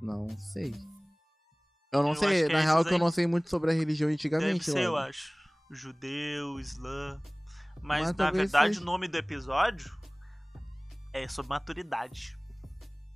Não sei. Eu não Eu sei, na é real que eu não sei muito sobre a religião Deve antigamente. ser, eu acho. Judeu, islã. Mas, Mas na verdade seja. o nome do episódio é sobre maturidade.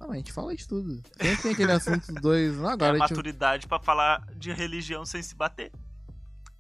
Não, a gente fala de tudo. Sempre tem aquele assunto dos dois. Não, é agora a gente... maturidade pra falar de religião sem se bater.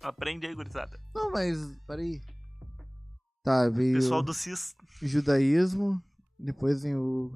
Aprende aí, gurizada. Não, mas. Peraí. Tá, veio Pessoal do CIS. judaísmo. Depois vem o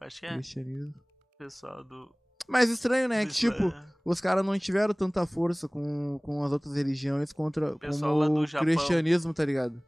Acho que é. cristianismo. Pessoal do. Mas estranho, né? do Que tipo, os caras não tiveram tanta força com, com as outras religiões contra como do o Japão. cristianismo, tá ligado?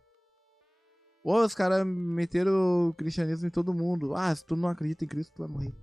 Ou os caras meteram o cristianismo em todo mundo. Ah, se tu não acredita em Cristo, tu vai morrer.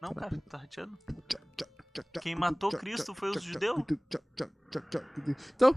Não, cara, tá rateando. Quem matou Cristo foi os judeus. Então.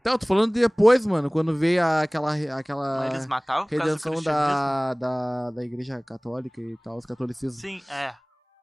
Então, tô falando depois, mano, quando veio aquela, aquela Eles matavam redenção da, da, da igreja católica e tal, os catolicismos. Sim, é.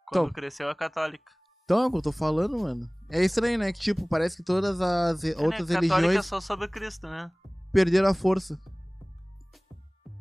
Quando Então. cresceu a católica. Então, é o que eu tô falando, mano. É estranho, né? Que, tipo, parece que todas as É, né, outras católica é religiões só sobre Cristo, né? perderam a força.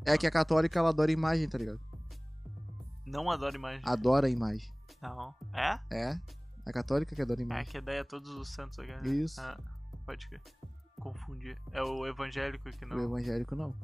É que a católica, ela adora imagem, tá ligado? Não adoro imagem. Adora imagem. Não. É? É? A católica que adora É imagem. que daí é todos os santos aqui. né? Isso. Ah, pode. Confundir. É o evangélico que O não. evangélico não.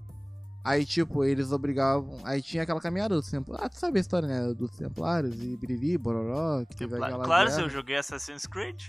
Aí, tipo, eles obrigavam. Aí tinha aquela caminhada dos templários. Ah, tu sabe a história, né? Dos templários e biriri, bororó, que teve Templar- aquela. Claro, se guerra. eu joguei Assassin's Creed.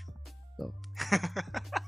Então.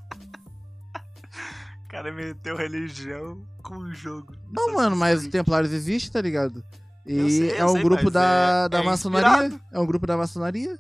o cara meteu religião com o jogo. Não, Assassin's mano, mas os templários existem, tá ligado? E sei, é um sei, grupo da, é- da é maçonaria. inspirado. É um grupo da maçonaria.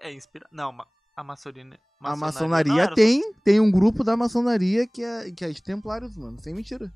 É inspirado. Não, a maçonaria. A maçonaria era- tem, tem um grupo da maçonaria que é, que é de templários, mano. Sem mentira.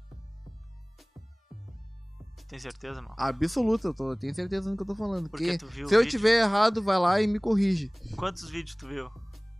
Tem certeza, mano? Absoluta, eu tô, tenho certeza do que eu tô falando. Porque se eu vídeo? tiver errado, vai lá e me corrige. Quantos vídeos tu viu?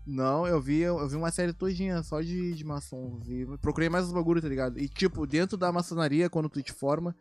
Não, eu vi, eu vi uma série todinha só de, de maçons. E procurei mais os bagulho, tá ligado? E tipo, dentro da maçonaria, quando tu te forma,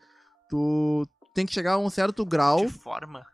tu tem que chegar a um certo grau. Forma.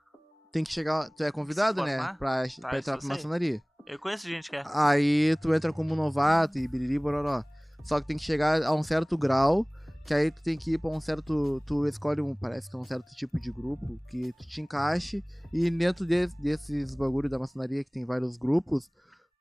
Tem que chegar. Tu é convidado, né? Pra, Tá, pra entrar pra maçonaria. Eu conheço gente que é. Aí tu entra como novato e biriri bororó. Só que tem que chegar a um certo grau, que aí tu tem que ir pra um certo. Tu escolhe um, parece que é um certo tipo de grupo que tu te encaixe. E dentro de- desses bagulho da maçonaria, que tem vários grupos,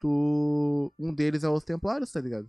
tu. Um deles é os templários, tá ligado?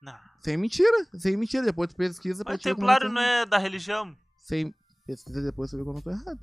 Não. Sem mentira, sem mentira. Depois tu pesquisa pra Mas como templário não é da religião. Sem pesquisa depois pra ver quando eu tô errado.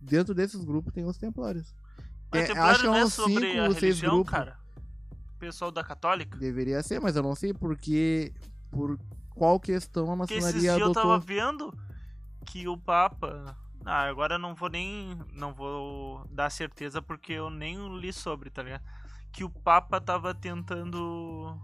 Dentro desses grupos tem os templários. Mas É, templário acho que é não é uns sobre cinco a ou seis religião, grupos. cara. Pessoal da católica. Deveria ser, mas eu não sei porque. Por qual questão a Porque esses maçonaria dias eu adotou. tava vendo que o Papa. Ah, agora eu não vou nem. Não vou dar certeza porque eu nem li sobre, tá ligado? Que o Papa tava tentando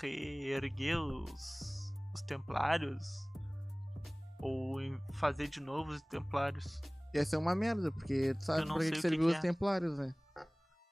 reerguer os, os templários. Ou fazer de novo os templários. Ia ser uma merda, porque tu sabe não pra que, serviu que os é. templários, né?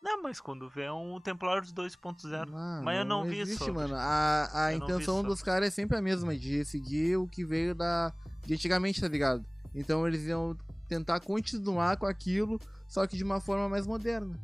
Não, mas quando vê é um Templários 2.0. Ah, Mas eu não vi existe, sobre. mano. A, a Eu não vi intenção dos caras é sempre a mesma, de seguir o que veio da. de antigamente, tá ligado? Então eles iam tentar continuar com aquilo, só que de uma forma mais moderna.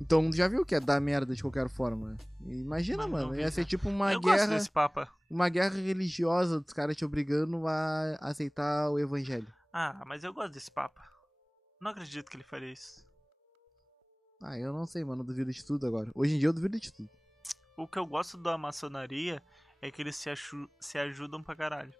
Então já viu que é dar merda de qualquer forma. Imagina, mano. Ia ser tipo uma eu gosto guerra. desse Papa. Uma guerra religiosa dos caras te obrigando a aceitar o evangelho. Ah, mas eu gosto desse Papa. Não acredito que ele faria isso. Ah, eu não sei, mano. Eu duvido de tudo agora. Hoje em dia eu duvido de tudo. O que eu gosto da maçonaria é que eles se, se ajudam pra caralho.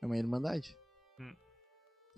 É uma irmandade. Hum.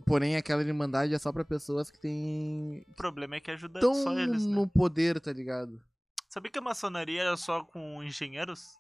Porém, aquela irmandade é só pra pessoas que têm. O problema é que ajuda tão só eles, né? no poder, tá ligado? Sabia que a maçonaria era só com engenheiros?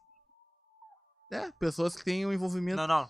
É, pessoas que têm um envolvimento. Não, não.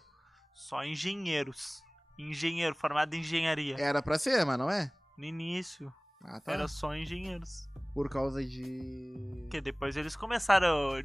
Só engenheiros. Engenheiro, formado em engenharia. Era pra ser, mas não é? No início, Ah, tá. era só engenheiros. Por causa de. Porque depois eles começaram a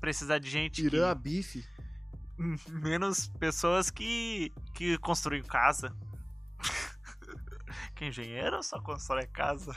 precisar de gente que... Irã bife. Menos pessoas que, que construem casa. que engenheiro só constrói casa.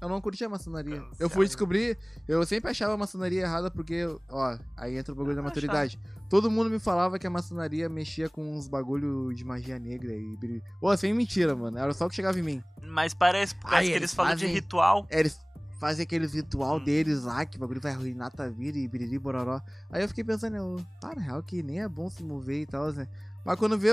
Eu não curti a maçonaria. Cancela. Eu fui descobrir. Eu sempre achava a maçonaria errada porque, ó, aí entra o bagulho Eu da maturidade. Todo mundo me falava que a maçonaria mexia com uns bagulho de magia negra e. Ô, sem mentira, mano. Era só o que chegava em mim. Mas parece Ai, que eles eles falam de fazem- ritual. Eles fazem aqueles ritual Hum. deles lá, que o bagulho vai arruinar tua vida e biriri bororó. Aí eu fiquei pensando, eu, ah, na real que nem é bom se mover e tal, né? Mas quando veio,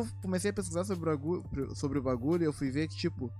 eu comecei a pesquisar sobre o bagulho, sobre o bagulho eu fui ver que, tipo,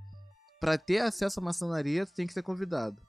pra ter acesso à maçonaria, tu tem que ser convidado.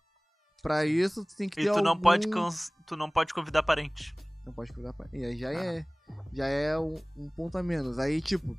Pra isso, tu tem que E ter tu não, algum... pode cons- tu não pode convidar parente. Não pode convidar pra... E aí já Ah. é, já é um, um ponto a menos. Aí, tipo,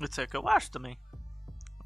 Isso é que eu acho também.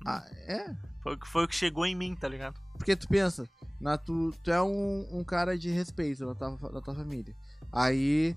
ah, é, Foi, o que- foi o que chegou em mim, tá ligado? Porque tu pensa, na tu, tu é um, um cara de respeito na tua, na tua família. Aí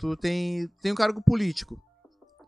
tu tem, tem um cargo político.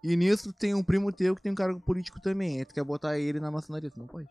E nisso tem um primo teu que tem um cargo político também. Aí tu quer botar ele na maçonaria, tu não pode.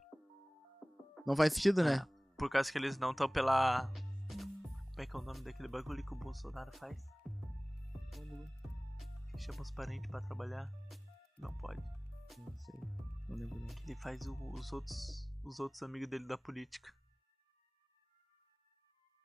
Não faz sentido, né? É, por causa que eles não estão pela. Como é que é o nome daquele bagulho que o Bolsonaro faz? Chama os parentes pra trabalhar. Não pode. Não sei. Não lembro. Ele faz o- os outros. Os outros amigos dele da política.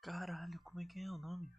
Caralho, como é que é o nome?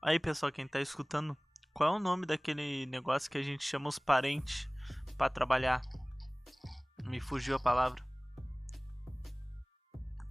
Aí, pessoal, quem tá escutando, qual é o nome daquele negócio que a gente chama os parentes pra trabalhar? Me fugiu a palavra.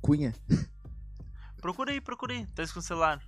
Cunha. Procura aí, procura aí. Tá com o celular.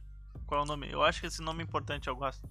Qual é o nome? Eu acho que esse nome é importante, eu gosto.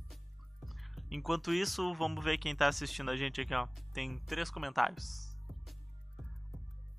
Enquanto isso, vamos ver quem tá assistindo a gente aqui, ó. Tem três comentários.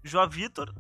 João Vitor,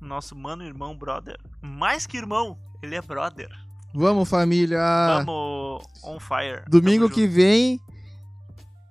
nosso mano, irmão, brother. Mais que irmão, ele é brother. Vamos, família! Vamos on fire. Domingo Tamo que vem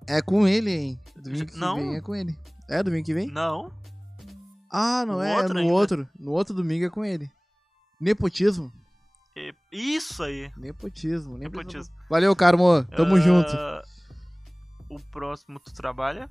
é com ele, hein? Domingo que Não. vem é com ele. É domingo que vem? Não, Ah, não No é, outro no ainda. outro. No outro domingo é com ele. Nepotismo. isso aí. Nepotismo. precisa- Nepotismo. Valeu, Carmo. Tamo Ah, junto. O próximo tu trabalha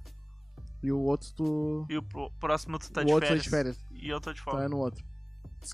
E o outro tu. e o próximo tu tá o de outro férias. tá de férias. E eu tô de Então folga. é no outro.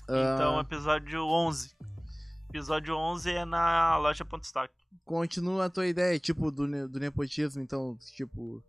Então, Ah, episódio 11. Episódio 11 é na loja Ponto Stock. Continua a tua ideia, tipo, do, ne- do nepotismo, então, tipo.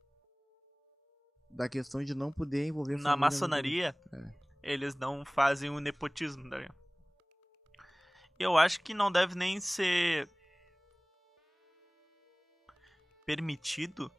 Da questão de não poder envolver Na maçonaria, É. eles não fazem o nepotismo. Tá ligado? Eu acho que não deve nem ser permitido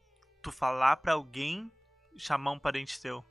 tu falar pra alguém chamar um parente teu.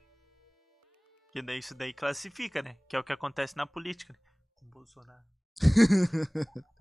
Que daí isso daí classifica, né? Que é o que acontece na política. Né? Com Bolsonaro.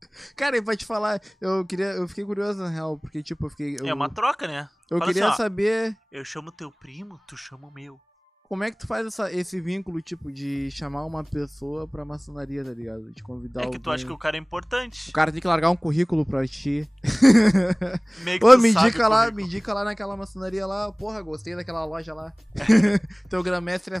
Cara, e pra te falar, eu queria. Eu fiquei curioso, na real, porque, tipo, eu fiquei. Eu, É uma troca, né? eu fala queria assim, ó. saber Eu chamo teu primo, tu chama o meu. Como é que tu faz essa- esse vínculo, tipo, de chamar uma pessoa pra maçonaria, tá ligado? De convidar é que tu acha que alguém. o cara é importante. O cara tem que largar um currículo pra ti. Meio que Ô, tu me sabe indica o lá, currículo. me indica lá naquela maçonaria lá. Porra, gostei daquela loja lá. Teu gramestre é Ó,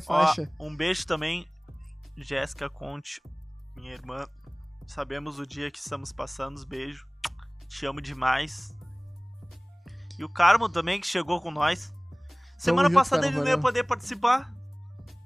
faixa. um beijo também, Jéssica Conte, minha irmã. Sabemos o dia que estamos passando, beijo. Te amo demais. E o Carmo também, que chegou com nós. Semana junto, passada Carmo, ele não ia poder participar.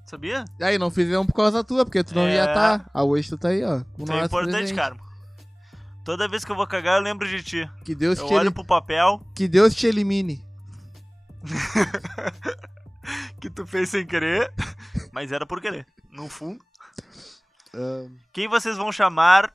Sabia? Aí, não fizemos por causa tua, porque tu não É. ia estar. Ah, hoje tu tá aí, ó. Isso é importante, presente. Carmo. Toda vez que eu vou cagar, eu lembro de ti. Que Deus, Eu te olho ele- pro papel que Deus te elimine. que tu fez sem querer, mas era por querer. No fundo. Ah, Quem vocês vão chamar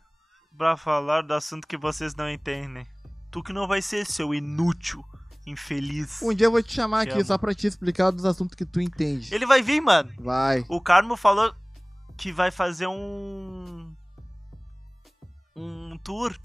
pra falar do assunto que vocês não entendem? Tu que não vai ser, seu inútil, infeliz. um dia eu vou te chamar Te aqui amo. só pra te explicar dos assuntos que tu entende. Ele vai vir, mano. Vai. O Carmo falou que vai fazer um. Um tour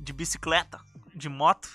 de bicicleta, de moto,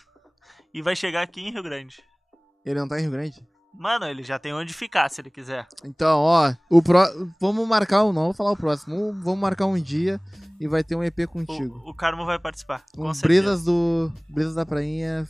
e vai chegar aqui em Rio Grande. Ele não tá em Rio Grande? Mano, ele já tem onde ficar se ele quiser. Então, ó, o pro... vamos marcar um, não vou falar o próximo. Vamos marcar um dia e vai ter um EP contigo. O, o Carmo vai participar. Com Um certeza. Brisas do. Brisas da Prainha,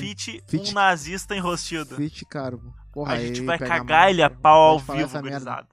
Fit, Fit- um nazista enrostido. Fit Carbo. Porra, a gente aí vai cagar ele a pau ao vivo, gurizada.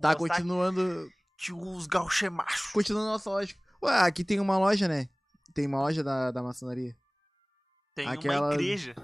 Tá, continuando. Que os gaúchos é macho. Continuando nossa lógica. Ué, aqui tem uma loja, né? Tem uma loja da, da maçonaria. Tem Aquela- uma igreja.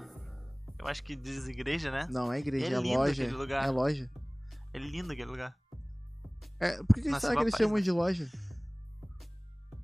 Eu acho que diz igreja, né? Não, é igreja, É é, lindo loja. aquele lugar. É loja. É lindo aquele lugar. É, por que, que será que eles chamam né? de loja?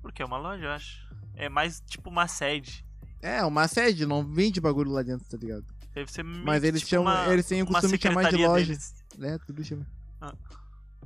Porque é uma loja, eu acho. É mais tipo uma sede. É, uma sede, não vende bagulho lá dentro, tá ligado? Deve ser meio Mas que eles tipo chamam. uma- eles têm o costume de chamar de loja. deles. né? Tudo chama. Ah.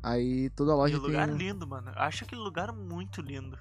Aí toda loja o tem. lugar lindo, mano. Eu acho aquele lugar muito lindo.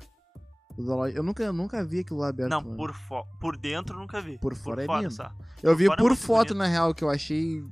Eu nunca, eu nunca vi aquilo lá aberto. Não, mano. por, fo por dentro eu nunca vi. Por fora é lindo. só. Eu vi fora é por muito foto, bonito. na real, que eu achei.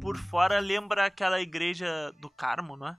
Por fora lembra aquela igreja do Carmo, não é?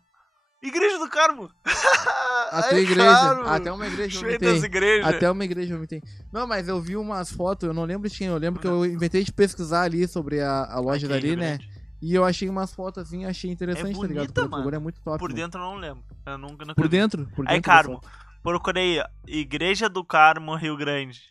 Igreja do Carmo! Até Ai, igreja. Carmo! Até uma igreja eu vomitei. igrejas. Até uma igreja eu. Não, mas eu vi umas fotos, eu não lembro de quem. Eu lembro que eu inventei de pesquisar ali sobre a, a loja Aqui dali, né? E eu achei umas fotos assim, achei interessante, tá ligado? bonita, Porque o mano. bagulho é muito top. Por mano. dentro eu não lembro. Eu nunca, nunca Por dentro? Por dentro Aí, Carmo, procurei Igreja do Carmo, Rio Grande.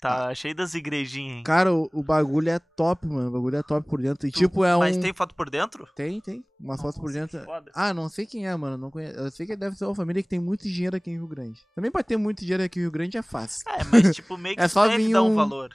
Tá cheio das igrejinhas, hein? Cara, o, o bagulho é top, mano. O bagulho é top por dentro. E tipo, é um. Mas tem foto por dentro? Tem, tem. Umas fotos por Nossa, dentro. Ah, não sei quem é, mano. Não conheço. Eu sei que deve ser uma família que tem muito dinheiro aqui em Rio Grande. Também pra ter muito dinheiro aqui em Rio Grande é fácil. É, mas tipo, meio que É só deve vir dar um um- valor.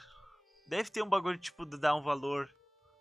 Deve ter um bagulho, tipo, de dar um valor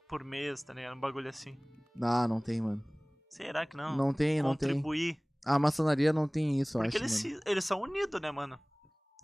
por mês, tá ligado? Um bagulho assim. Ah, não tem, mano. Será que não? Não tem, não tem. Contribuir. A maçonaria não tem isso, eu Porque acho, eles, mano. se- eles são unidos, né, mano?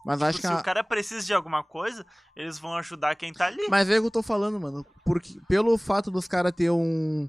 Mas Tipo, acho que se a... o cara precisa de alguma coisa, eles vão ajudar quem tá ali. Mas é o que eu tô falando, mano. Porque pelo fato dos caras ter um.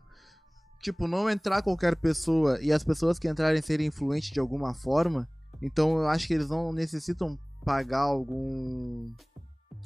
Tipo, não entrar qualquer pessoa e as pessoas que entrarem serem influentes de alguma forma, então eu acho que eles não necessitam pagar algum.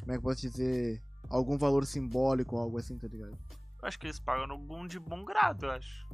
Como é que eu posso dizer? Algum valor simbólico ou algo assim, tá ligado? Eu acho que eles pagam algum de bom grado, eu acho.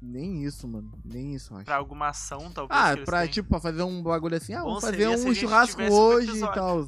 Nem isso, mano. Nem isso, eu acho. Pra alguma ação, talvez. Ah, que pra, tipo, pra fazer um bagulho assim, ah, Bom vamos fazer um churrasco um hoje e tal.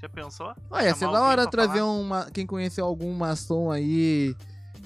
Já pensou? Ah, ia ser da hora trazer falar? uma. Quem conheceu algum maçom aí,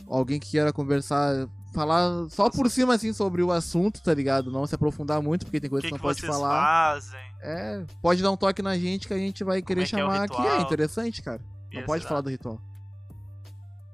alguém que queira conversar, falar só por cima assim sobre o assunto, tá ligado? Não se aprofundar muito, porque tem coisa que, que, que não pode vocês falar. fazem? É, pode dar um toque na gente que a gente vai querer é que é chamar aqui. É interessante, cara. Não pode falar do ritual.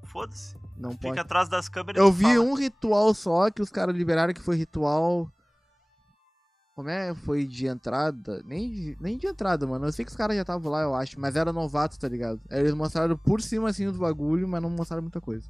Foda-se. Não Fica pode. atrás das câmeras Eu vi fala. um ritual só que os caras liberaram que foi ritual. Como é? Foi de entrada? Nem de, nem de entrada, mano. Eu sei que os caras já estavam lá, eu acho. Mas era novato, tá ligado? Eles mostraram por cima assim os bagulho, mas não mostraram muita coisa.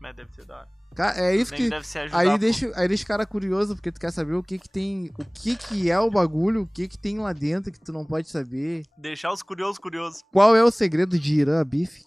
Mas deve ser da hora. É isso que. deve ser ajudar. Aí deixa, aí deixa o cara curioso, porque tu quer saber o que que tem. O que que é o bagulho, o que que tem lá dentro que tu não pode saber. Deixar os curiosos curiosos. Qual é o segredo de Irã Bife?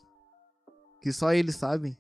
Que só eles sabem.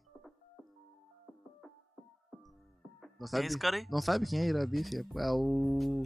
Não Quem sabe, é esse cara aí? não sabe quem é Irã Bife? É, é o.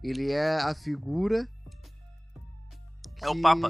Ele é a figura. É o que- Papa.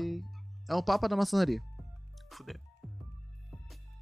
É um Papa da maçonaria. Fudeu.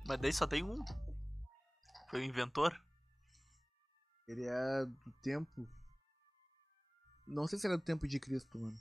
Mas daí só tem um. Foi o inventor? Ele é do tempo. Não sei se ele é do tempo de Cristo, mano.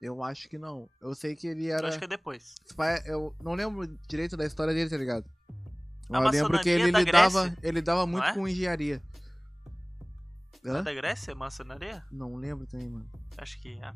Eu acho que não. Eu sei que ele Eu era. acho que é depois. Eu não lembro direito da história dele, tá ligado? A eu lembro que ele da lidava, Grécia, ele lidava muito é? com engenharia. É Hã? da Grécia? Maçonaria? Não lembro também, mano. Acho que é.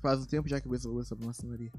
Faz um tempo já que eu ouço sobre maçonaria.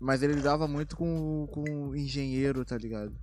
Mas ele lidava muito com, com engenheiro, tá ligado?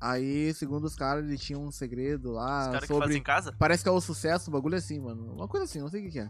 Aí, segundo os caras, ele tinha um segredo Os lá caras que sobre. fazem em casa? Parece que é o sucesso, um bagulho assim, mano. Uma coisa assim, não sei o que, que é.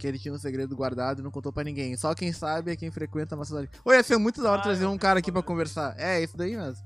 Que ele tinha um segredo guardado e não contou pra ninguém. Só quem sabe é quem frequenta a maçonaria. Ô, ia ser muito da hora Ah, trazer eu um cara aqui pra conversar. É, isso daí mesmo.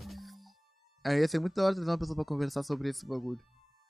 Aí ia ser muito da hora trazer uma pessoa pra conversar sobre esse bagulho.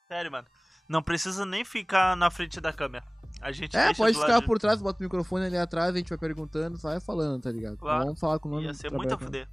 Sério, mano. Não precisa nem ficar na frente da câmera. A gente É, pode ficar por trás, bota o microfone ali atrás, a gente vai perguntando, só vai falando, tá ligado? Claro. Vamos falar com o nome Ia ser muito a fuder.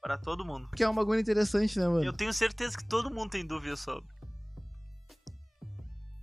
Pra todo mundo. Porque é um bagulho interessante, né, mano? Eu tenho certeza que todo mundo tem dúvida sobre.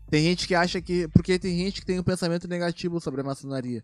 Tem gente que acha que. Porque tem gente que tem um pensamento negativo sobre a maçonaria.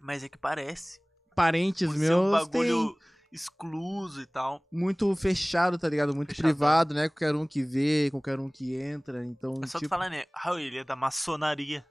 Mas é que parece. Parentes Por ser um meus bagulho têm excluso e tal. muito fechado, tá ligado? Muito Fechadão. privado, né? Qualquer um que vê, qualquer um que entra. Então, É só tu tipo. falar, né? Ah, ele é da maçonaria.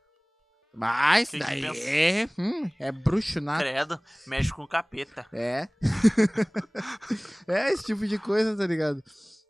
Mas Quem que daí pensa? é. Hum, é bruxo, né? Credo, mexe com capeta. É. é esse tipo de coisa, tá ligado?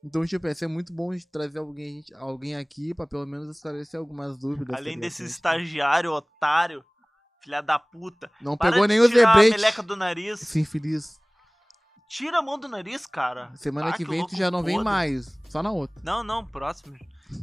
Então, tipo, ia ser muito bom de trazer alguém, alguém aqui pra pelo menos esclarecer algumas dúvidas. tá Além desse gente- estagiário, otário, filha da puta. Não Para pegou nem os tirar a meleca do nariz. Sim, feliz. Tira a mão do nariz, cara. Semana Ah, que que vem tu louco já não vem podre. mais. Só na outra. Não, não, próximo.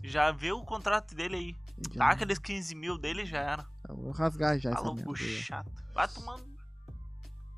Já vê o contrato dele aí. Já Tá, aqueles 15 mil dele já era. Eu Vou rasgar já merda aí. chato. Vai tomando.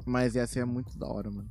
Mas ia ser muito da hora, mano.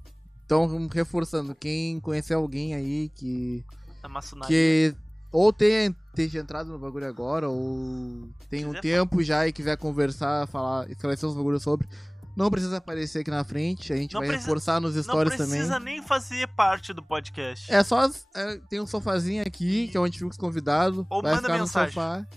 Então, reforçando, quem conhecer alguém aí que. Maçonaria. que ou tenha, esteja entrado no bagulho agora, ou tem um tempo já e quiser conversar, falar, esclarecer os bagulhos sobre. Não precisa aparecer aqui na frente, a gente Não vai precisa- reforçar nos Não stories também. precisa nem fazer parte do podcast. É só. é, tem um sofazinho aqui, que é onde fica os convidados. Ou vai manda ficar mensagem. no sofá.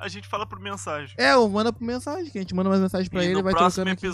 A gente fala por mensagem. É, ou manda por mensagem, que a gente manda mais mensagem pra e ele no vai próximo trocando aqui.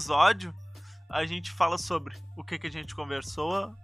A gente fala sobre o que, que a gente conversou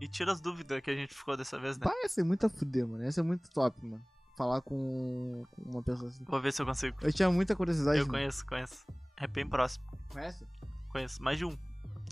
e tira as dúvidas que a gente ficou dessa vez, né? Ser muito a fuder, mano. Ia ser muito top, mano. Falar com, com uma pessoa assim. Vou ver se eu consigo. Eu tinha muita curiosidade. Eu mano. conheço, conheço. É bem próximo. Conhece? Conheço mais de um.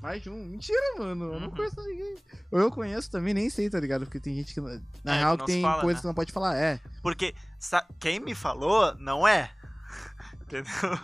Mais de um. Mentira, mano. Eu não Uhum. conheço ninguém. Ou eu conheço também, nem sei, tá ligado? Porque tem gente que. Na É, real, que tem fala, coisas né? que não pode falar. É. Porque quem me falou não é. Entendeu?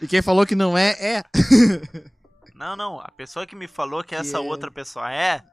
E quem falou que não é, é. Não, não. A pessoa que me falou que, Que essa é- não pessoa é,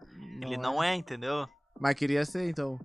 ele não é, entendeu? Mas queria ser, então.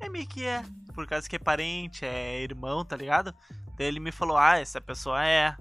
É meio que é. Por causa que é parente, é irmão, tá ligado? Daí ele me falou, ah, essa pessoa é.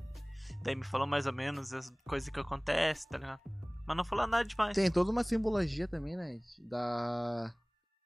Daí me falou mais ou menos as coisas que acontecem, tá ligado? Mas não falou nada demais. Tem toda uma simbologia também, né? Da.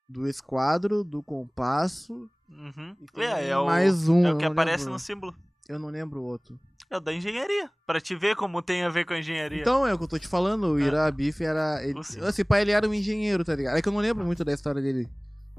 Do esquadro, do compasso. Uhum. E É, é o, mais um. é o que não aparece lembro. no símbolo. Eu não lembro o outro. É o da engenharia. Pra te ver como tem a ver com a engenharia. Então, é o que eu tô te falando, o Ah. Ira Biff era. Ele, assim, pai, ele era um engenheiro, tá ligado? É que eu não lembro muito da história dele.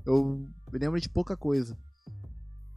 Eu lembro de pouca coisa.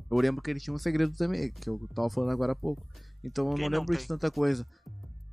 Eu lembro que ele tinha um segredo também, que eu tava falando agora há pouco. Então eu Quem não não lembro de tem? tanta coisa.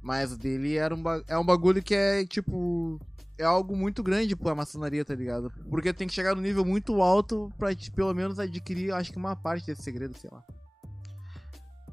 Mas o dele era um, é um bagulho que é, tipo. É algo muito grande pra maçonaria, tá ligado? Porque tem que chegar num nível muito alto pra, te, pelo menos, adquirir, acho que uma parte desse segredo, sei lá.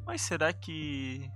Mas será que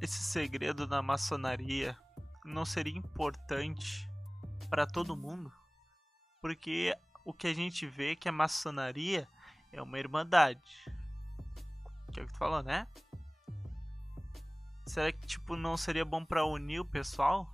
esse segredo da maçonaria não seria importante pra todo mundo? Porque o que a gente vê é que a maçonaria é uma irmandade. Que é o que tu falou, né? Será que tipo não seria bom pra unir o pessoal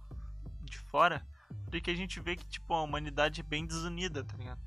de fora? Porque a gente vê que tipo a humanidade é bem desunida, tá ligado?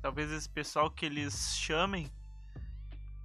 Talvez esse pessoal que eles chamem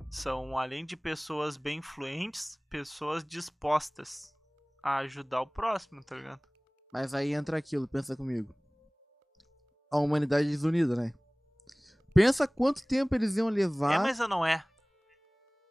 são além de pessoas bem influentes, pessoas dispostas a ajudar o próximo, tá ligado? Mas aí entra aquilo, pensa comigo. A humanidade desunida, né? Pensa quanto tempo eles iam levar. É, mas não é.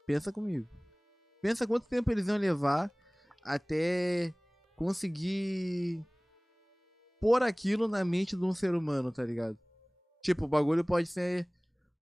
Pensa comigo. Pensa quanto tempo eles iam levar até conseguir pôr aquilo na mente de um ser humano, tá ligado? Tipo, o bagulho pode ser.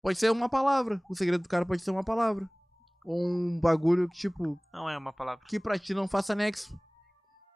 Pode ser uma palavra. O segredo do cara pode ser uma palavra. Ou um bagulho que, tipo, Não é uma palavra. que pra ti não faça nexo.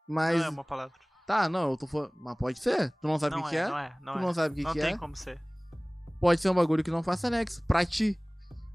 Mas. Não é uma palavra. Tá, não, eu tô falando. Mas pode ser. Tu não sabe o Não que, é, que é? não é, não tu é. não sabe o que, Não que tem é? como ser. Pode ser um bagulho que não faça nexo pra ti.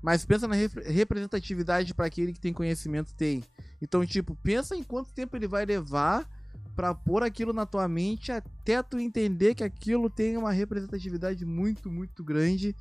Mas pensa na rep- representatividade pra aquele que tem conhecimento tem. Então, tipo, pensa em quanto tempo ele vai levar pra pôr aquilo na tua mente até tu entender que aquilo tem uma representatividade muito, muito grande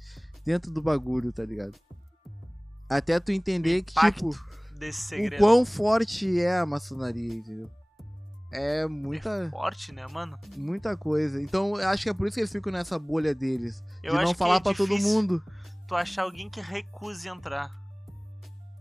dentro do bagulho, tá ligado? Até tu entender que, tipo, o quão forte é a maçonaria, entendeu? É muita, É forte, né, mano? muita coisa. Então, eu acho que é por isso que eles ficam nessa bolha deles. Eu de não falar é pra todo mundo. Tu achar alguém que recuse entrar.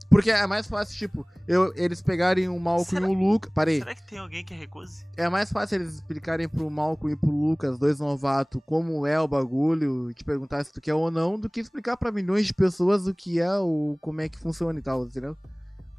Porque é mais fácil, tipo, eu, eles pegarem o Malcolm Será- e o Lucas. Parei. Será que tem alguém que recuse? É mais fácil eles explicarem pro Malcolm e pro Lucas, dois novatos, como é o bagulho, e te perguntar se tu quer ou não, do que explicar pra milhões de pessoas o que é, o como é que funciona e tal, entendeu?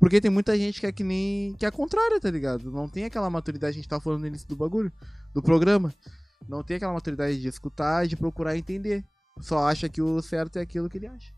Porque tem muita gente que é que nem. que é contrária, tá ligado? Não tem aquela maturidade a gente tá falando no início do bagulho, do programa. Não tem aquela maturidade de escutar, de procurar entender. Só acha que o certo é aquilo que ele acha.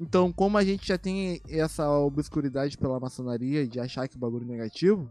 Então, como a gente já tem essa obscuridade pela maçonaria de achar que o bagulho é negativo,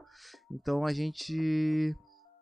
então a gente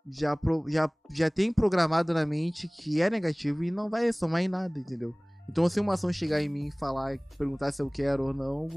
já, já, já tem programado na mente que é negativo e não vai somar em nada, entendeu? Então, se uma ação chegar em mim e falar, perguntar se eu quero ou não,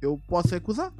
eu posso recusar.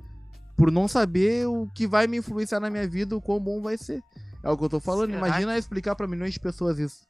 Por não saber o que vai me influenciar na minha vida, o quão bom vai ser. É o que eu tô falando. Será Imagina explicar pra milhões de pessoas isso.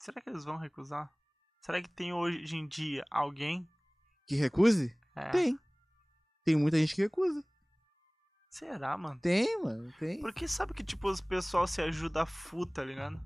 Será que eles vão recusar? Será que tem hoje em dia alguém? Que recuse? É. Tem. Tem muita gente que recusa. Será, mano? Tem, mano, tem. Porque sabe que, tipo, os pessoal se ajuda a fu, tá ligado?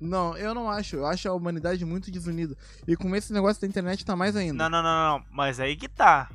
Não, eu não acho. Eu acho a humanidade muito desunida. E com esse negócio da internet tá mais ainda. Não, não, não, não. Mas aí que tá.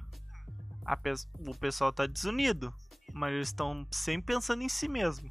Pe- O pessoal tá desunido. Mas eles estão sempre pensando em si mesmo.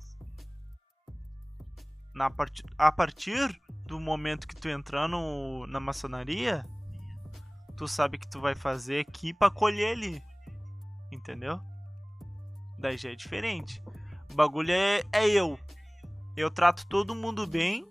Na part... A partir do momento que tu entrar no... na maçonaria, tu sabe que tu vai fazer aqui pra colher ali. Entendeu? Daí já é diferente. O bagulho é, é eu. Eu trato todo mundo bem,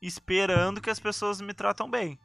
esperando que as pessoas me tratam bem.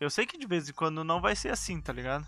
Eu sei que de vez em quando não vai ser assim, tá ligado?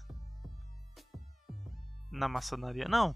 Na maçonaria, não.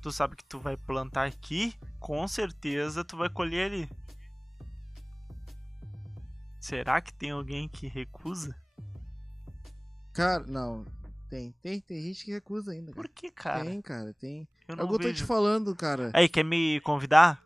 Tu sabe que tu vai plantar aqui, com certeza tu vai colher ali. Será que tem alguém que recusa? Cara, não. Tem, tem, tem gente que recusa ainda, cara. Por que, cara? Tem, cara, tem. Eu É não o que eu tô te falando, cara. Aí, quer me convidar?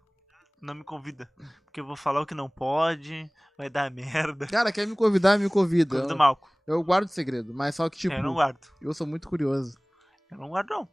Não me convida. Porque eu vou falar o que não pode, vai dar merda. Cara, quer me convidar, me convida. Convida o Malco. eu guardo segredo, mas só que, tipo, eu não guardo. eu sou muito curioso. Eu não guardo, não.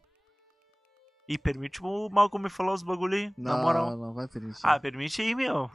E permite o Malco me falar os bagulho aí, Não, na moral. não vai permitir. Ah, permite aí, meu.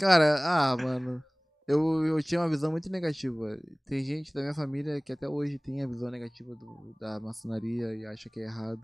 Cara, ah, mano. Eu, eu tinha uma visão muito negativa. Tem gente da minha família que até hoje tem a visão negativa do- da maçonaria e acha que é errado.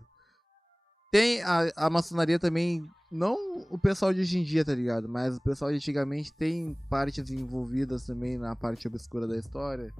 Tem a, a maçonaria também, não o pessoal de hoje em dia, tá ligado? Mas o pessoal de antigamente tem partes envolvidas também na parte obscura da história.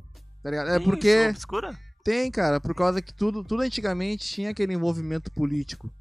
Tá ligado? É porque. obscura? Tem, cara, por causa que tudo, tudo antigamente tinha aquele envolvimento político.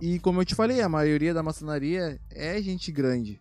E como eu te falei, a maioria da maçonaria é gente grande.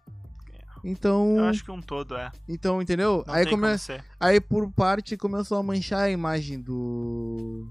Então, Eu acho que um todo é. então entendeu? Não Aí, tem come... como ser. Aí por parte começou a manchar a imagem do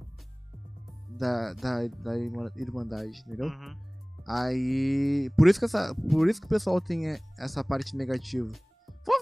da, da, da irma- irmandade, entendeu? Uhum. Aí por isso que essa, por isso que o pessoal tem essa parte negativa.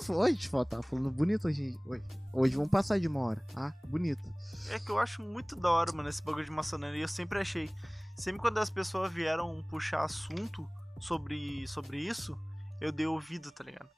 Hoje, tá falando bonito hoje, hoje. Hoje vamos passar de uma hora. Ah, bonito. É que eu acho muito da hora, mano, esse bagulho de maçonaria. Eu sempre achei. Sempre quando as pessoas vieram puxar assunto sobre, sobre isso, eu dei ouvido, tá ligado?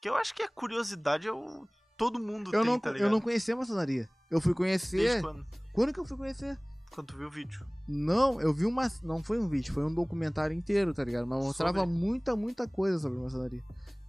Que eu acho que a curiosidade é o. Todo mundo Eu tem, não, tá eu ligado? não conhecia a maçonaria. Eu fui conhecer. Desde quando? Quando que eu fui conhecer? Quando tu viu o vídeo. Não, eu vi uma. Não foi um vídeo, foi um documentário inteiro, tá ligado? Mas mostrava Sobre? muita, muita coisa sobre maçonaria.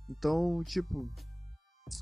Então, tipo.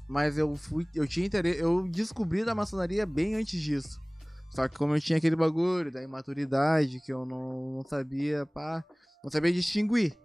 Mas eu fui. Eu tinha interesse. Eu descobri da maçonaria bem antes disso. Só que como eu tinha aquele bagulho da imaturidade, que eu não, não sabia, pá. Não sabia distinguir.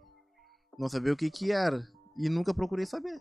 Não sabia o que que era. E nunca procurei saber.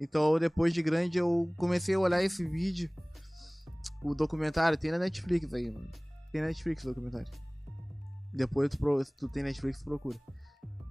Então, depois de grande, eu comecei a olhar esse vídeo. O documentário tem na Netflix aí, mano. Tem na Netflix o documentário. Depois tu, se tu tem Netflix, procura.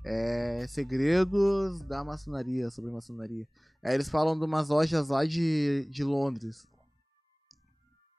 É. Segredos da maçonaria, sobre maçonaria. Aí eles falam de umas lojas lá de, de Londres.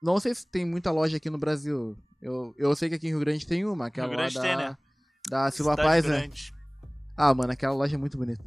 Não sei se tem muita loja aqui no Brasil. Eu, eu sei que aqui em Rio Grande tem uma, aquela Rio lá Grande da, tem, né? da Silva Cidade Paz, né? Ah, mano, aquela loja é muito bonita.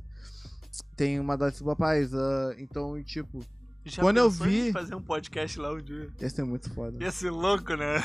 Tem uma da Silva Paz, ah, então, tipo, Já Quando eu vi- fazer um podcast lá um dia? esse é muito foda. Ia ser louco, né?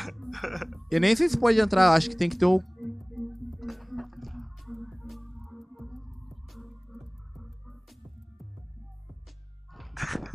Eu nem sei se pode entrar, acho que tem que ter o.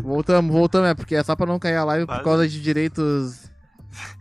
Voltamos, voltamos, é porque é só pra não cair a live por Vale. causa de direitos.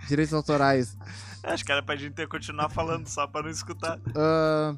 direitos autorais. Acho que era pra gente ter continuar falando só pra não escutar. Ah,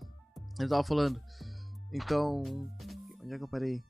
eu tava falando. Então. Onde é que eu parei?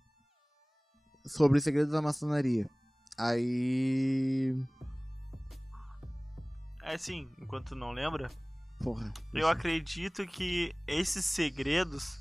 Sobre os segredos da maçonaria. Aí. É assim, enquanto não lembra, Porra. eu acredito que esses segredos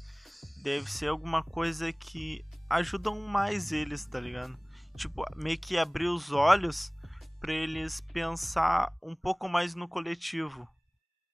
deve ser alguma coisa que ajudam mais eles, tá ligado? Tipo, meio que abrir os olhos pra eles pensar um pouco mais no coletivo.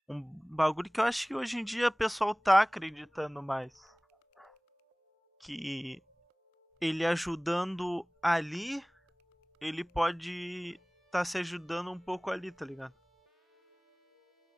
Um bagulho que eu acho que hoje em dia o pessoal tá acreditando mais. Que ele ajudando ali, ele pode tá se ajudando um pouco ali, tá ligado?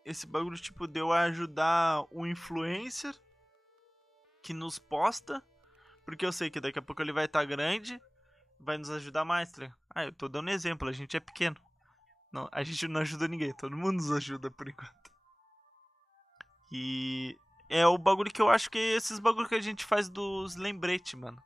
Esse bagulho, tipo, deu a ajudar o influencer que nos posta, porque eu sei que daqui a pouco ele vai estar grande, vai nos ajudar mais, tá ligado? Ah, eu tô dando exemplo, a gente é pequeno. Não, a gente não ajuda ninguém, todo mundo nos ajuda por enquanto. E é o bagulho que eu acho que é esses bagulho que a gente faz dos lembretes, mano.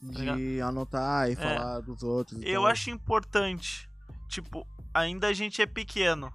De anotar e falar dos outros. Eu tal. acho importante. Tipo, ainda a gente é pequeno.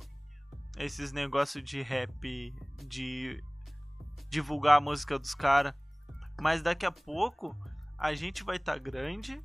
Esses negócios de rap, de divulgar a música dos caras. Mas daqui a pouco a gente vai estar grande.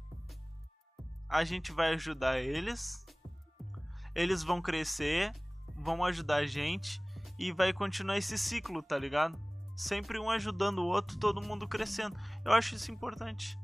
A gente vai ajudar eles. Eles vão crescer, vão ajudar a gente e vai continuar esse ciclo, tá ligado? Sempre um ajudando o outro, todo mundo crescendo. Eu acho isso importante.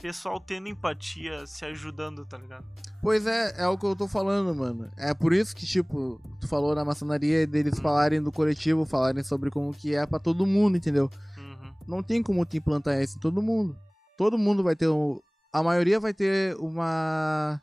Pessoal tendo empatia, se ajudando, tá ligado? Pois é, é o que eu tô falando, mano. É por isso que, tipo, tu falou na maçonaria deles falarem do coletivo, falarem sobre como que é pra todo mundo, entendeu? Uhum. Não tem como tu implantar isso em todo mundo. Todo mundo vai ter um. A maioria vai ter uma.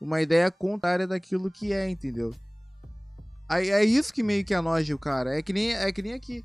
Uma ideia contrária daquilo que é, entendeu? Aí é isso que meio que anoja o cara. É que nem, é que nem aqui.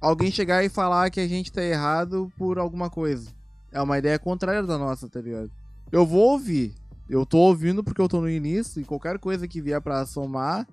Alguém chegar e falar que a gente tá errado por alguma coisa. É uma ideia contrária da nossa, tá ligado? Eu vou ouvir. Eu tô ouvindo porque eu tô no início e qualquer coisa que vier pra somar,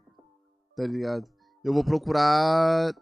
tá ligado? Eu vou procurar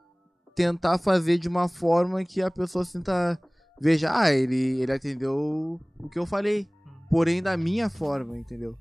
tentar fazer de uma forma que a pessoa sinta. Veja, ah, ele, ele atendeu o que eu falei. Porém, da minha forma, entendeu?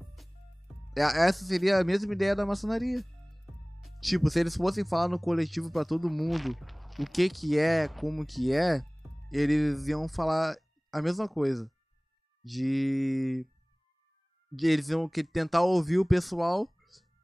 É- Essa seria a mesma ideia da maçonaria. Tipo, se eles fossem falar no coletivo pra todo mundo o que que é, como que é, eles iam falar a mesma coisa. De. de eles iam que- tentar ouvir o pessoal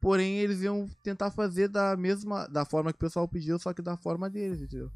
porém eles iam tentar fazer da mesma, da forma que o pessoal pediu, só que da forma deles, entendeu?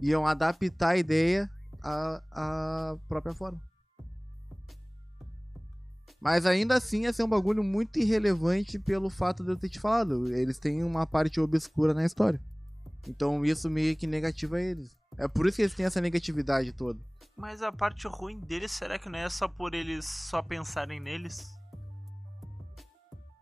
Iam adaptar a ideia à, à própria forma. Mas ainda assim ia ser um bagulho muito irrelevante pelo fato de eu ter te falado. Eles têm uma parte obscura na história. Então isso meio que negativa eles. É por isso que eles têm essa negatividade toda. Mas a parte ruim deles, será que não é só por eles só pensarem neles?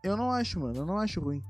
Eu não acho, mano. Eu não acho ruim.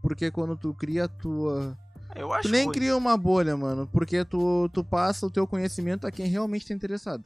Porque quando tu cria a tua. Eu acho Tu nem ruim. cria uma bolha, mano. Porque tu, tu passa o teu conhecimento a quem realmente tá interessado.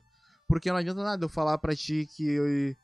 Porque não adianta nada eu falar pra ti que, eu,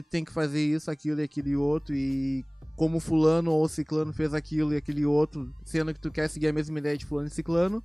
tu tem que fazer isso, aquilo e aquele outro. E como fulano ou ciclano fez aquilo e aquele outro. Sendo que tu quer seguir a mesma ideia de fulano e ciclano.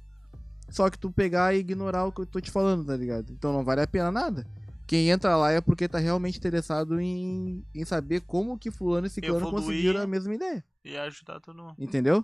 Só que tu pegar e ignorar o que eu tô te falando, tá ligado? Então não vale a pena nada. Quem entra lá é porque tá realmente interessado em, em saber como que fulano e ciclano Evoluir. conseguiram a mesma ideia. E ajudar todo mundo. Entendeu?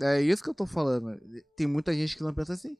É isso que eu tô falando. Tem muita gente que não pensa assim.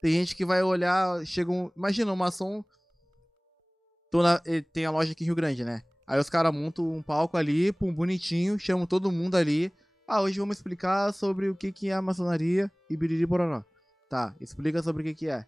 Tem gente que vai olhar, chega um. Imagina, uma ação. Tô na, tem a loja aqui em Rio Grande, né? Aí os caras montam um palco ali, pum, bonitinho, chamam todo mundo ali. Ah, hoje vamos explicar sobre o que, que é a maçonaria e biriri bororó. Tá, explica sobre o que, que é.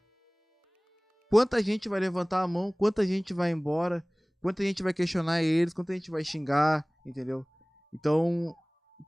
Quanta gente vai levantar a mão, quanta gente vai embora, quanta gente vai questionar eles, quanta gente vai xingar, entendeu? Então,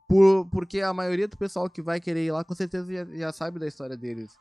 por, porque a maioria do pessoal que vai querer ir lá, com certeza já, já sabe da história deles.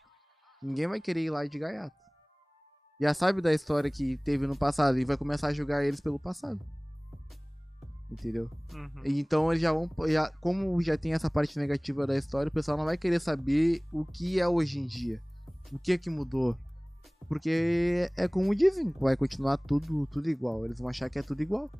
Ninguém vai querer ir lá de gaiato. Já sabe da história que teve no passado e vai começar a julgar eles pelo passado. Entendeu? Uhum. Então eles já vão. Já, como já tem essa parte negativa da história, o pessoal não vai querer saber o que é hoje em dia. O que é que mudou. Porque é como dizem, vai continuar tudo, tudo igual. Eles vão achar que é tudo igual.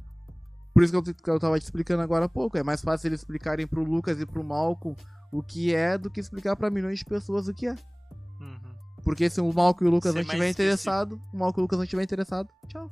Por isso que eu, que eu tava te explicando agora há pouco. É mais fácil eles explicarem pro Lucas e pro Malcolm o que é do que explicar pra milhões de pessoas o que é. Porque se o Malcolm e o Lucas Ser não estiver interessado, o Malcolm e o Lucas não estiver interessado, tchau.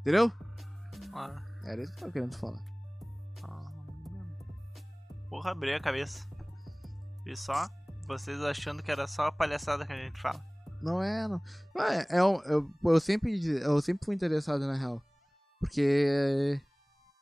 Entendeu? Ah, Era isso que eu tava querendo falar. ah. Porra, abri a cabeça. E só vocês achando que era só a palhaçada que a gente fala. Não é, não. Não é, é eu, eu sempre, eu sempre fui interessado na real. Porque.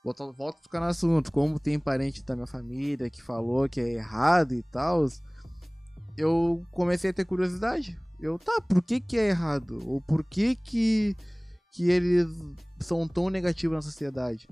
Volto, volto a ficar no assunto. Como tem parente da minha família que falou que é errado e tal. Eu comecei a ter curiosidade. Eu, tá, por que que é errado? Ou por que que, que eles são tão negativos na sociedade?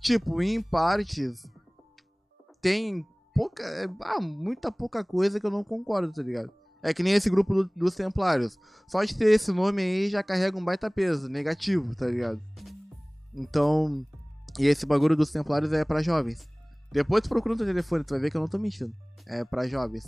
Tipo, em partes, tem pouca. é, Ah, muita pouca coisa que eu não concordo, tá ligado? É que nem esse grupo do- dos Templários. Só de ter esse nome aí já carrega um baita peso, negativo, tá ligado? Então. E esse bagulho dos Templários é pra jovens. Depois tu procura no teu telefone, tu vai ver que eu não tô mentindo. É pra jovens.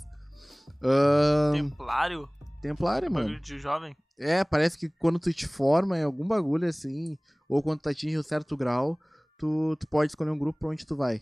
Ahn, Templário? Templário, mano. Bagulho de jovem? É, parece que quando tu te forma em algum bagulho assim, ou quando tu atinge um certo grau, tu, tu pode escolher um grupo pra onde tu vai.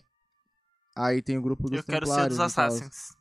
Aí tem o grupo dos Eu quero ser Templários. dos. Assassins.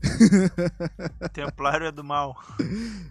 Templário é do mal.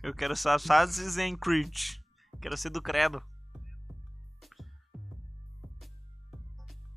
Eu quero ser Assassins em Creed. Quero ser do Credo.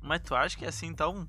Mas tu acha que é assim então?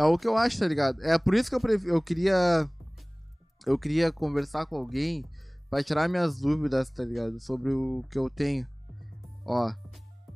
É o que eu acho, tá ligado? É por isso que eu, pref- eu queria. Eu queria conversar com alguém pra tirar minhas dúvidas, tá ligado? Sobre o que eu tenho. Ó,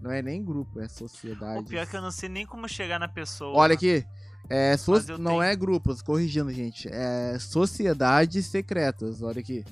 não é nem grupo, é sociedade. O pior é que eu não sei nem como chegar na pessoa. Olha aqui. É, so- não tenho. é grupos, corrigindo, gente. É sociedades secretas, olha aqui.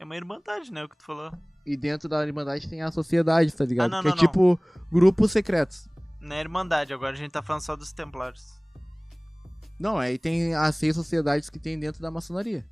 É uma irmandade, né? O que tu falou. E dentro da Irmandade tem a sociedade, tá ligado? Ah, não, que não, é tipo grupos secretos. Não é irmandade, agora a gente tá falando só dos Templários. Não, aí tem as seis sociedades que tem dentro da maçonaria.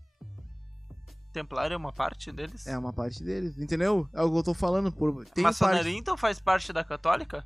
Templário é uma parte deles? É uma parte deles, entendeu? É o que eu tô falando. Por... Tem Maçonaria parte... então faz parte da católica?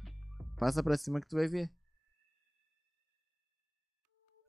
Passa pra cima que tu vai ver.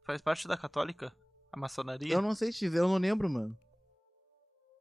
Faz parte da católica? A maçonaria? Eu não sei te dizer, eu não lembro, mano.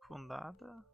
Fundada.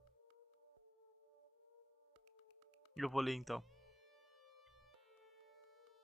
Eu vou ler então.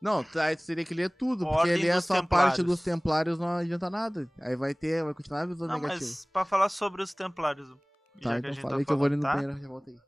Não, aí tu teria que ler tudo, porque Ordem é dos só Templários. parte dos templários, não adianta nada. Aí vai ter, vai continuar a visão Não, negativa. mas pra falar sobre os Templários. Tá, já que então a gente falei tá que eu vou ali no tá? banheiro, já volto aí.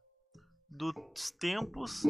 Dos tempos.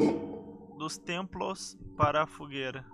Dos templos para a fogueira.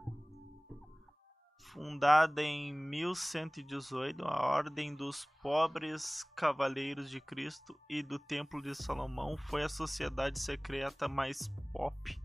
Fundada em 1118, a Ordem dos Pobres Cavaleiros de Cristo e do Templo de Salomão foi a sociedade secreta mais pop,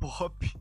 pop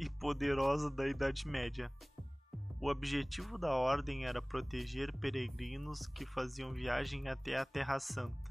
e poderosa da Idade Média. O objetivo da ordem era proteger peregrinos que faziam viagem até a Terra Santa,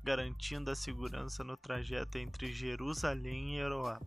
garantindo a segurança no trajeto entre Jerusalém e Europa.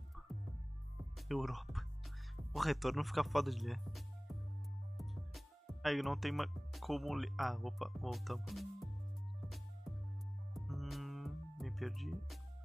Europa. O retorno fica foda de ler. Aí não tem como ler. Ah, opa, voltamos. Hum, me perdi.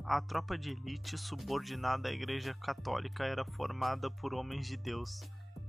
A tropa de elite subordinada à Igreja Católica era formada por homens de Deus,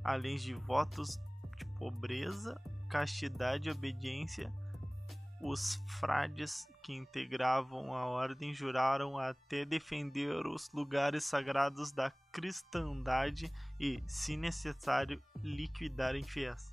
além de votos de pobreza, castidade e obediência. Os frades que integravam a ordem juraram até defender os lugares sagrados da cristandade e, se necessário, liquidar infiéis.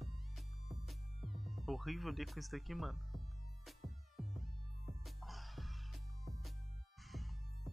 Horrível ler com isso aqui, mano.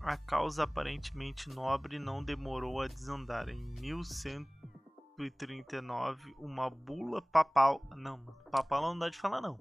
A causa aparentemente nobre não demorou a desandar. Em 1139, uma bula papal. Não, papal não dá de falar, não.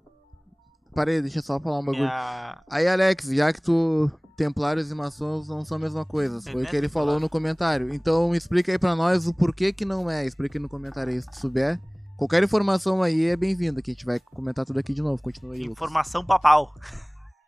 Parei, deixa eu só falar um bagulho. É a... Aí, Alex, já que tu. Templários e maçons não são a mesma coisa. Foi o É que ele falou no comentário. Então explica aí pra nós o porquê que não é. Explica aí no comentário aí se tu souber. Qualquer informação aí é bem-vinda, que a gente vai comentar tudo aqui de novo. Continua aí, Lucas. Informação papal.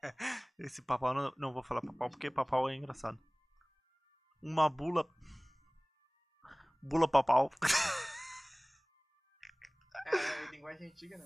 Esse papal não, não vou falar papal porque papal é engraçado. Uma bula. Bula papal. É, linguagem antiga, né?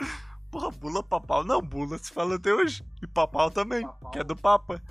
Porra, bula papal. Não, bula se fala até hoje. E papal também, que é do Papa.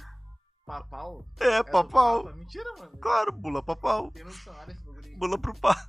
Papal? É, papal. Mentira, mano. Claro, bula papal. Tem no dicionário esse bagulho. Bula pro pá.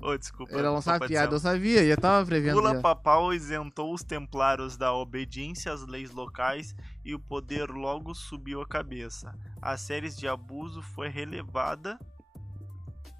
Ô, desculpa. Ele não do piada, eu sabia, já tava prevendo. Bula já. papal isentou os templários da obediência às leis locais e o poder logo subiu a cabeça. A série de abuso foi relevada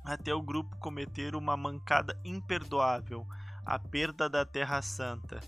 até o grupo cometer uma mancada imperdoável, a perda da Terra Santa,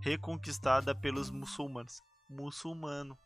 reconquistada pelos muçulmanos. Muçulmano.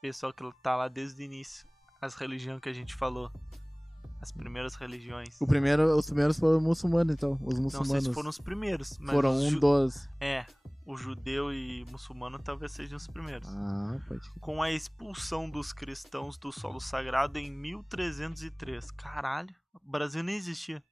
Pessoal que tá lá desde o início. As religiões que a gente falou. As primeiras religiões. O primeiro, os primeiros foram muçulmanos, então. Os Não sei muçulmanos se foram os primeiros, mas foram um ju- dos. é, o judeu e muçulmano talvez sejam os primeiros. Ah, pode. Com a expulsão dos cristãos do solo sagrado em 1303. Caralho, o Brasil nem existia.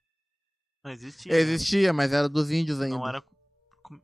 Não existia. né? Existia, mas era dos índios ainda. Não era,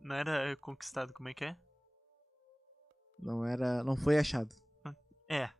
não era conquistado, como é que é? Não era. Não foi achado. É,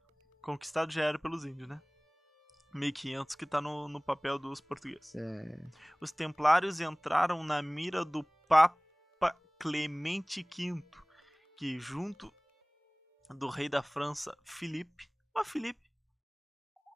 conquistado já era pelos índios, né? 1500 que tá no, no papel dos portugueses. É. Os templários entraram na mira do Papa Clemente V, que junto do rei da França, Filipe. Ó, Filipe.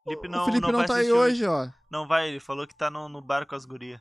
Felipe não, o Felipe não, vai tá aí assistir hoje, ó. Não vai, ele falou que tá no, no bar com as gurias.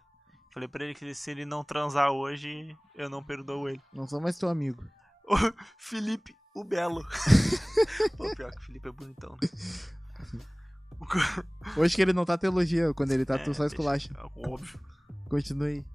Falei pra ele que se ele não transar hoje, eu não perdoo ele. Não sou mais teu amigo. Ô, Felipe, o Belo. Pô, pior que o Felipe é bonitão, né? Hoje que ele não tá te elogia, quando ele tá, É, tu só deixa- esculacha. Óbvio. Continue.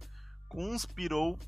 Conspirou.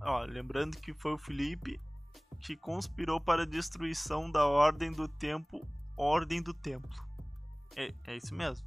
Ó, lembrando que foi o Felipe que conspirou para a destruição da Ordem do Tempo. Ordem do Templo. É, é isso mesmo.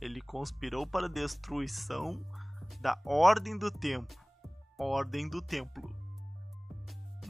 Ele conspirou para a destruição da Ordem do Tempo. Ordem do Templo.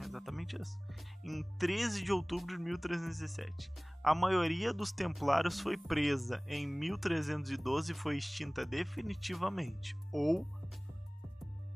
É exatamente isso. Em 13 de outubro de 1317. A maioria dos templários foi presa. Em 1312 foi extinta definitivamente. Ou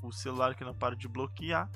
o celular que não para de bloquear.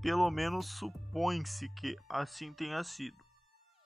Pelo menos supõe-se que assim tenha sido.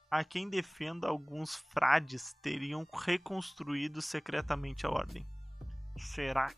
Há quem defenda alguns frades teriam reconstruído secretamente a ordem. Será?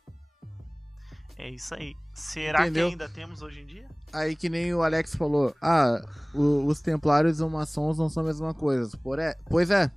É isso aí. Será Entendeu? que ainda temos hoje em dia? Aí que nem o Alex falou, ah, o- os templários e os maçons não são a mesma coisa. Por é, pois é.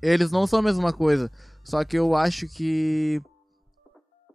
Eles não são a mesma coisa. Só que eu acho que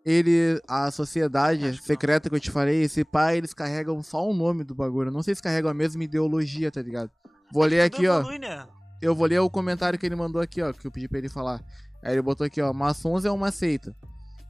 ele, a sociedade secreta que eu te falei, esse pai, eles carregam só o nome do bagulho. Eu não sei se carregam a mesma ideologia, tá ligado? Vou ler aqui, ó. né? Eu vou ler o comentário que ele mandou aqui, ó, que eu pedi pra ele falar. Aí ele botou aqui, ó, maçons é uma seita,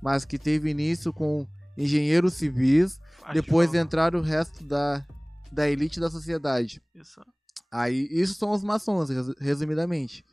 mas que teve início com engenheiros civis, Acho depois entraram o resto da, da elite da sociedade. Isso. Aí, isso são os maçons, resu- resumidamente.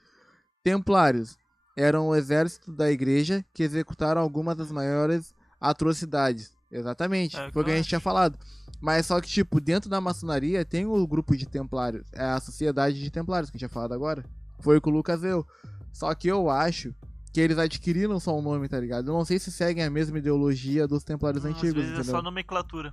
Templários eram o exército da igreja que executaram algumas das maiores atrocidades. Exatamente, É, foi o que a gente tinha falado. Mas só que, tipo, dentro da maçonaria tem o grupo de templários, é a sociedade de templários que eu tinha falado agora. Foi o que o Lucas deu. Só que eu acho que eles adquiriram só o nome, tá ligado? Eu não sei se seguem a mesma ideologia dos templários Não, às antigos, vezes é entendeu? só nomenclatura.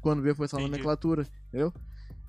Quando vê foi só Entendi. nomenclatura, entendeu?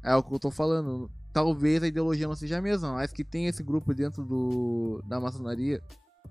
É o que eu tô falando. Talvez a ideologia não seja a mesma, mas que tem esse grupo dentro do da maçonaria.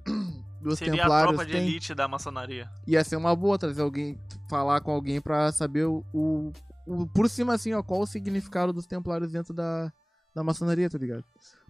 Dos Seria a templários tropa de tem. elite da maçonaria. Ia ser uma boa trazer alguém, falar com alguém pra saber o, o, o- por cima assim, ó, qual o significado dos templários dentro da, da maçonaria, tá ligado?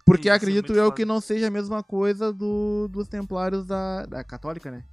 Porque Isso é acredito eu foda. que não seja a mesma coisa do, dos templários da, da católica, né?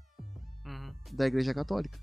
Uhum. Da igreja católica.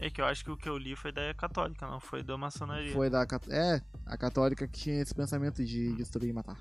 É que eu acho que o que eu li foi da católica, não foi da maçonaria. Foi da é, a católica que tinha esse pensamento de destruir e matar.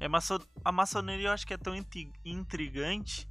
É, maço... A maçonaria eu acho que é tão intri- intrigante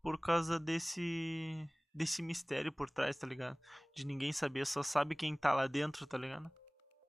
por causa desse desse mistério por trás, tá ligado? De ninguém saber, só sabe quem tá lá dentro, tá ligado?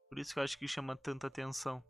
Por isso que eu acho que chama tanta atenção.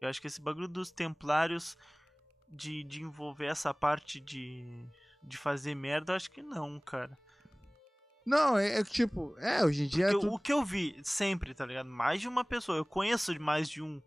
Eu acho que esse bagulho dos templários de, de envolver essa parte de, de fazer merda, eu acho que não, cara. Não, é, é que, tipo, é, hoje em dia é tudo... o que eu vi sempre, tá ligado? Mais de uma pessoa. Eu conheço mais de um.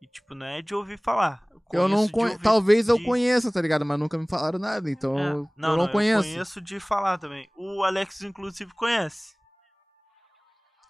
E, tipo, não é de ouvir falar. Eu não conheço de Talvez eu conheça, tá ligado? Mas nunca me falaram nada, então É. eu não, conheço. Eu conheço de falar também. O Alex, inclusive, conhece.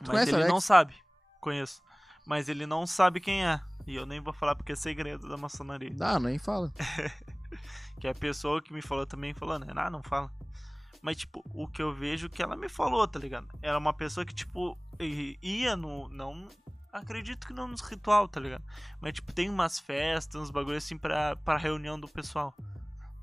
Mas conhece o ele Alex? não sabe. Conheço. Mas ele não sabe quem é. E eu nem vou falar porque é segredo da maçonaria. Dá, nem fala. Que a pessoa que me falou também falou, né? Ah, não fala. Mas, tipo, o que eu vejo que ela me falou, tá ligado? Ela é uma pessoa que, tipo, ia no. Não. Acredito que não nos ritual, tá ligado? Mas, tipo, tem umas festas, uns bagulhos assim pra, pra reunião do pessoal.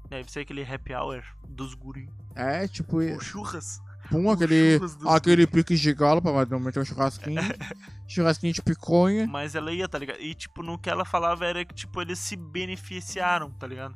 Deve ser aquele happy hour dos guri. É, tipo, Ou churras. Pum, aquele, aquele pique de galo pra meter um churrasquinho. churrasquinho de piconha. Mas ela ia, tá ligado? E, tipo, no que ela falava era que, tipo, eles se beneficiaram, tá ligado?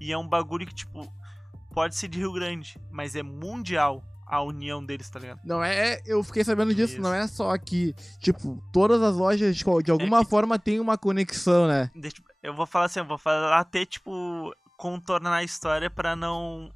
E é um bagulho que, tipo, pode ser de Rio Grande, mas é mundial a união deles, tá ligado? Não é, eu fiquei sabendo disso, Isso. não é só aqui. Tipo, todas as lojas, de, de alguma É que- forma, tem uma conexão, né? Eu vou falar assim, eu vou falar até, tipo, contornar a história pra não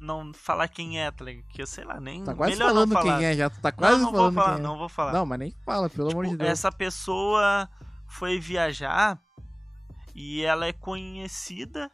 não falar quem é, tá ligado? Que eu sei lá, nem Tá quase falando não quem é, já tá Não, quase não vou falando falar, quem é. não vou falar. Não, mas nem fala, pelo amor de Tipo, Deus. essa pessoa foi viajar e ela é conhecida,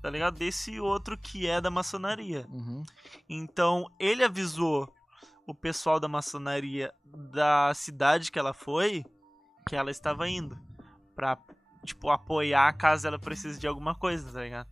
tá ligado? Desse outro que é da maçonaria. Uhum. Então, ele avisou o pessoal da maçonaria da cidade que ela foi que ela estava indo pra, tipo, apoiar caso ela precise de alguma coisa, tá ligado?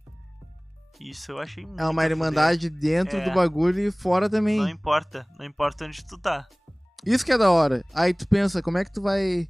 Isso eu achei muito É uma irmandade dentro É. do bagulho e fora também. Não importa, não importa onde tu tá. Isso que é da hora. Aí tu pensa, como é que tu vai.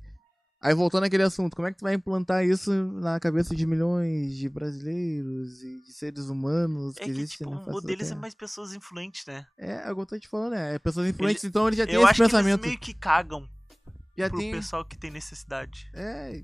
Aí voltando àquele assunto, como é que tu vai implantar isso na cabeça de milhões de brasileiros e de seres humanos É que que, existem tipo, na face deles é mais pessoas influentes, né? É, é que eu tô te falando, né? É pessoas influentes, então eles já têm Eu esse acho que pensamento. eles meio que cagam Já pro tem. pessoal que tem necessidade. É,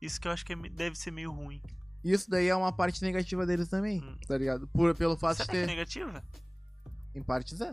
Isso que eu acho que é deve ser meio ruim. Isso daí é uma parte negativa deles também, Hum. tá ligado? Por, pelo fato Será de que é ter. negativa? Em partes é.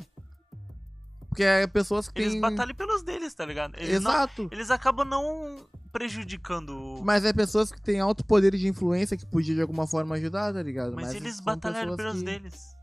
Porque é pessoas que Eles têm. batalham pelos deles, tá ligado? Eles, não- Exato. eles acabam não prejudicando. Mas é pessoas que têm alto poder de influência que podia de alguma forma ajudar, tá ligado? Mas, eles são batalharam pelos que- deles.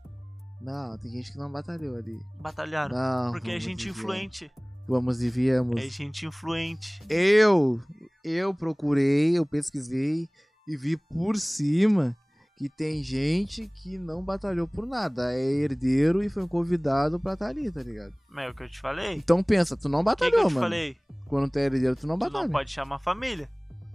Não, tem gente que não batalhou ali. Batalharam. Não. porque é gente influente. Vamos e viemos. É gente influente. Eu, eu procurei, eu pesquisei e vi por cima que tem gente que não batalhou por nada. É herdeiro e foi convidado pra estar ali, tá ligado? Mas é o que eu te falei. Então pensa, tu não O que, que batalhou, eu te mano. falei? Quando tu é herdeiro, tu não Tu batalha. não pode chamar família.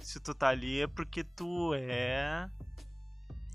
Se tu tá ali é porque tu é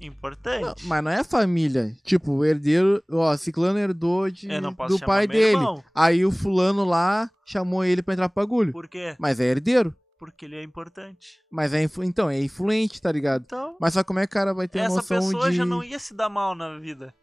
importante. Não, mas não é família. Tipo, o herdeiro, ó, Ciclano herdou de, do pai dele. irmão. Aí o fulano lá chamou ele pra entrar pro bagulho. Por quê? Mas é herdeiro. Porque ele é importante. Mas é influ... então, é influente, tá ligado? Então, Mas só como é que o cara vai ter essa noção pessoa de. já não ia se dar mal na vida.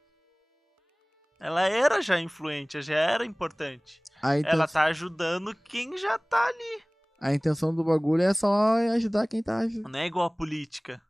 Ela era já influente, já era importante. a, inten- Ela tá ajudando quem já tá ali. a intenção do bagulho é só ajudar quem tá ajudando. Não é igual a política.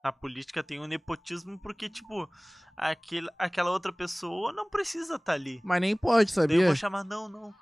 A política tem um nepotismo porque, tipo, aquele, aquela outra pessoa não precisa estar ali. Mas nem pode, Daí eu sabia? vou chamar, não, não.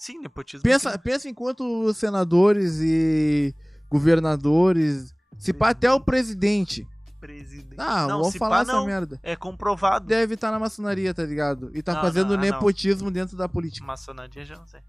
Sim, nepotismo. Pensa, sim. pensa em quantos senadores e governadores. Se pá, até o presidente. Presidente. Ah, não, vou falar pá, essa não. merda. É comprovado. Deve estar na maçonaria, tá ligado? E tá Não, fazendo não, ah, não. nepotismo dentro da política. Maçonaria já não sei.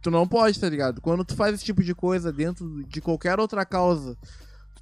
Tu não pode, tá ligado? Quando tu faz esse tipo de coisa dentro de qualquer outra causa,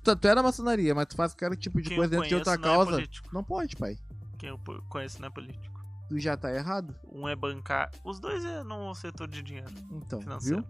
Tu, tu é da maçonaria, mas tu faz qualquer tipo de Quem coisa dentro de outra é causa. político. não pode, pai. Quem eu conheço não é político. Tu já tá errado. Um é bancar. Os dois é no setor de dinheiro Então, financeiro.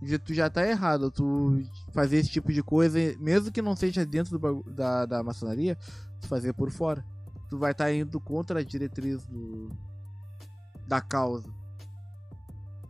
viu? Tu já tá errado. Tu fazer esse tipo de coisa, mesmo que não seja dentro do da, da maçonaria, tu fazer por fora. Tu vai estar indo contra a diretriz do, da causa.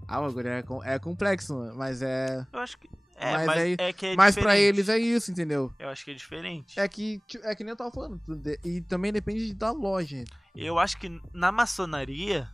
Ah, o bagulho é, é complexo, mas é. Eu acho que. É, Mas mas, aí- é que é mas pra eles é isso, entendeu? Eu acho que é diferente. É que, é que nem eu tava falando. E também depende da loja. Eu acho que na maçonaria,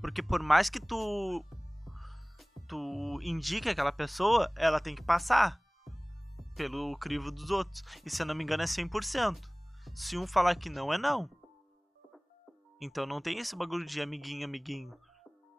porque por mais que tu tu indique aquela pessoa, ela tem que passar pelo crivo dos outros. E se eu não me engano é 100%. Se um falar que não, é não. Então não tem esse bagulho de amiguinho, amiguinho.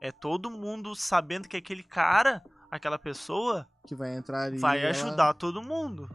É todo mundo sabendo que aquele cara, aquela pessoa, Que vai entrar ali. vai ela- ajudar todo mundo.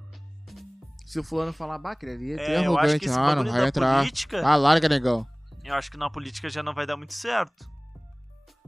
Se o fulano falar, bah, aquele ali é, É, eu acho arrogante. que esse ah, não vai entrar. política, Ah, larga, negão. eu acho que na política já não vai dar muito certo.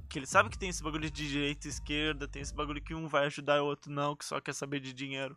Que ele sabe que tem esse bagulho de direita e esquerda, tem esse bagulho que um vai ajudar o outro não, que só quer saber de dinheiro.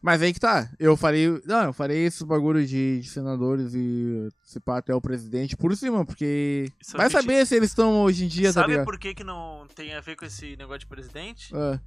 Mas aí que tá. Eu farei. Não, eu farei esses bagulho de, de senadores e se pá até o presidente por cima, porque. Isso vai gente- saber se eles estão hoje em dia, tá sabe ligado? por que, que não tem a ver com esse negócio de presidente? Ah,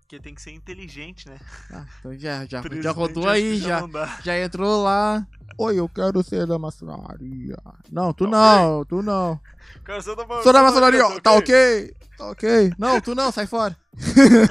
Porque tem que ser inteligente, né? ah, então já, já, já rodou aí, já, dá. já entrou lá. Oi, eu quero ser da maçonaria. Não, tu Tá não, tu não. Cara, tá Sou da maçonaria, tá tá ok? Tá ok. Não, tu não, sai fora.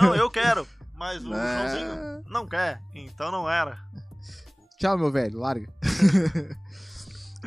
Não, eu quero, mas o É. Joãozinho não quer, então não era. Tchau, meu velho, larga.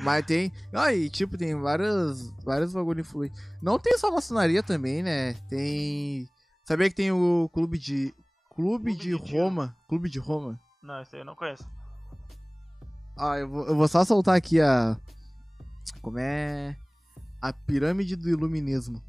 Mas tem. Ah, e tipo, tem vários, vários bagulho influentes. Não tem só maçonaria também, né? Tem. Sabia que tem o clube de. Clube, Clube de, de. Roma. Clube de Roma. Não, esse aí eu não conheço. Ah, eu vou, eu vou só soltar aqui a. Como é. A pirâmide do iluminismo.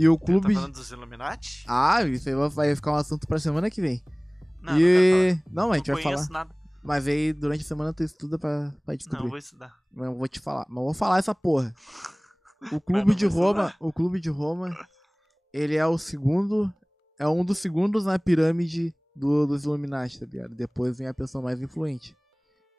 E o Tá clube. falando dos Illuminati? Ah, isso aí vai ficar um assunto pra semana que vem. Não, não e. Não, mas a gente Não vai falar. nada. Mas aí durante a semana tu estuda pra, pra descobrir. Não, eu vou estudar. Eu vou te falar. Mas eu vou falar essa porra. O clube não de Roma, estudar. o clube de Roma, ele é o segundo, é um dos segundos na pirâmide do, dos Illuminati, tá ligado? Depois vem a pessoa mais influente.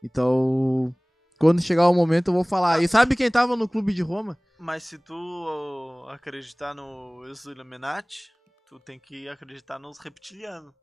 Então, quando chegar o momento eu vou falar. E sabe quem tava no clube de Roma? Mas se tu ó, acreditar nos Illuminati, tu tem que acreditar nos reptilianos.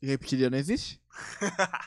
Reptiliano existe?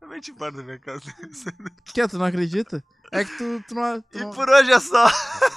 Eu vou te embora da minha casa. Que é, tu não acredita? É que tu, tu, não, tu, E não, por hoje é só.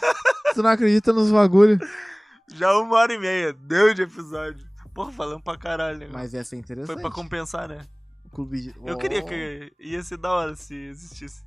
tu não acredita nos bagulho. Já uma hora e meia. Deu de episódio. Porra, falando pra caralho. né? Mas essa é interessante. Foi pra compensar, né? Clube de... Eu queria Oh. que ia ser da hora se existisse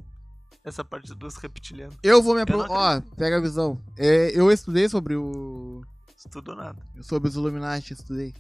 essa parte dos reptilianos. Eu vou me apro... Eu não Ó, pega a visão. É, eu estudei sobre o... Estudou nada. Sobre os Illuminati, estudei.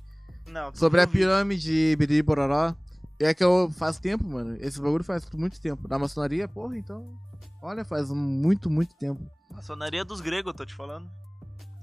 Não, Sobre a pirâmide Biriri Bororó. É que eu faz tempo, mano. Esse bagulho faz muito tempo. Na maçonaria, porra, então. Olha, faz muito, muito tempo. Maçonaria dos gregos, eu tô te falando.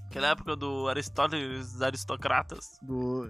Aquela época do Aristóteles, dos aristocratas. Do.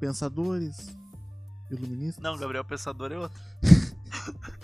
Pensadores. Iluministas. Não, Gabriel Pensador é outro.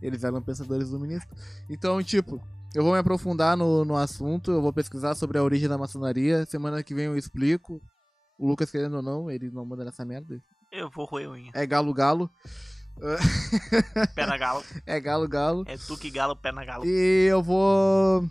Eles eram pensadores iluministas. Então, tipo, eu vou me aprofundar no, no assunto. Eu vou pesquisar sobre a origem da maçonaria. Semana que vem eu explico. O Lucas, querendo ou não, ele não manda nessa merda. Eu vou roer unha. É galo-galo. Pé na galo. É galo-galo. É tu que galo, pé na galo. E eu vou.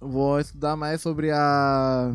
Vou estudar mais sobre a.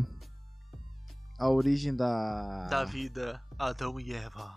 A origem da. Da vida, Adão e Eva.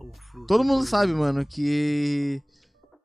O Todo mundo do- sabe, mano, que.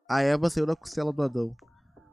A Eva saiu da costela do Adão.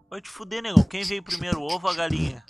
Vai te fuder, negão. Quem veio primeiro, o ovo ou a galinha?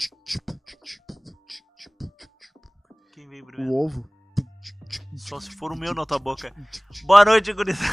Quem veio O primeiro? ovo. Só se for o meu na tua boca. Boa noite, gurizada.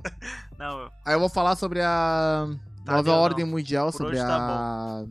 Não, eu- Aí eu vou falar sobre a. Tá, Nova Ordem não. Mundial, Por sobre tá a.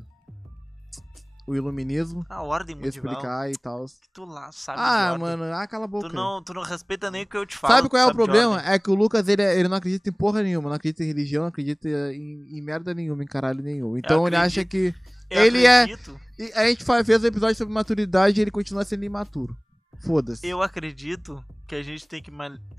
O iluminismo. a ordem mundial. Explicar e tal. Que tu lá sabe Ah, mano, ah, cala a boca. Tu não, tu não respeita nem o que eu te falo. Sabe qual é o sabe de problema? É que o Lucas, ele, ele não acredita em porra nenhuma, não acredita em religião, não acredita em, em merda nenhuma, em caralho nenhum. Então ele acha que. Eu ele é- acredito, e a gente fez um episódio sobre maturidade e ele continua sendo imaturo. Foda-se. Eu acredito que a gente tem que,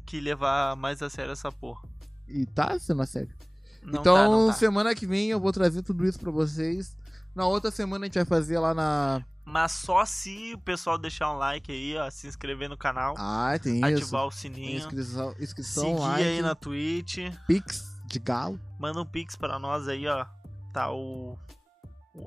que levar mais a sério essa porra. E tá sendo a sério. Não então, tá, tá. semana que vem eu vou trazer tudo isso pra vocês. Na outra semana a gente vai fazer lá na. Mas só se o pessoal deixar um like aí, ó, se inscrever no canal, Ah, tem isso. ativar o sininho, inscrição, inscrição seguir like, aí na Twitch, Pix de galo. manda um pix pra nós aí, ó. Tá o,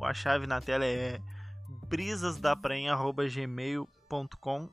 a chave na tela é brisasdaprainha@gmail.com.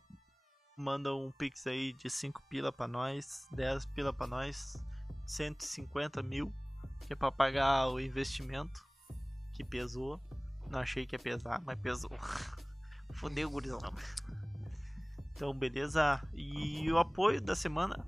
Manda um pix aí de 5 pila pra nós, 10 pila pra nós, 150 mil, que é pra pagar o investimento que pesou. Não achei que ia pesar, mas pesou. Fodeu, gurizão. Então, beleza? E o apoio da semana?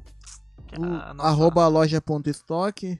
é a nossa- Arroba loja.estoque,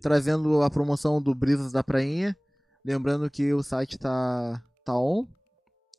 trazendo a promoção do Brisas da Prainha. Lembrando que o site tá, tá on.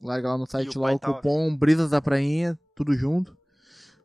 Larga lá no site o lá o tá cupom Brisas da Prainha, tudo junto.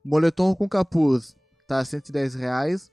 Moletom com capuz tá 110 reais.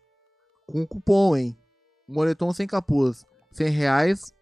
Com cupom, hein? Moletom sem capuz, 100 reais.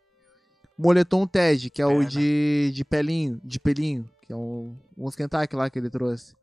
Moletom TED, que é o de, de pelinho, de pelinho, que é um, um Kentucky lá que ele trouxe.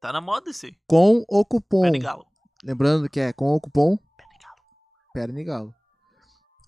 Tá na moda esse. Com o cupom. Pé de galo. Lembrando que é com o cupom Pé de galo. Perna e Galo.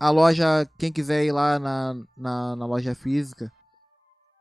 A loja, quem quiser ir lá na, na, na loja física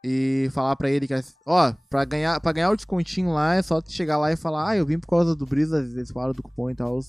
e falar pra ele que, é- ó, pra ganhar, pra ganhar o descontinho lá é só chegar lá e falar, ah, eu vim por causa do Brisa, eles falaram do cupom e tal.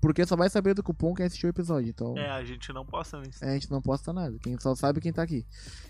Porque só vai saber do cupom quem assistiu o episódio, então É, a gente não posta nisso. a gente não posta nada, quem só sabe quem tá aqui.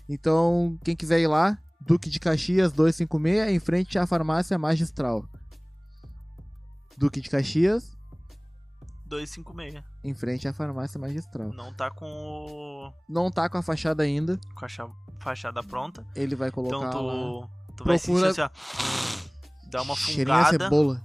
Então, quem quiser ir lá, Duque de Caxias 256, em frente à farmácia magistral. Duque de Caxias, 256. em frente à farmácia magistral. Não tá com, o... Não tá com a fachada ainda, com a cha- fachada pronta. ele vai colocar Então lá. tu, tu vai sentir assim, ó. Dá uma Cheirinho a fungada. cebola.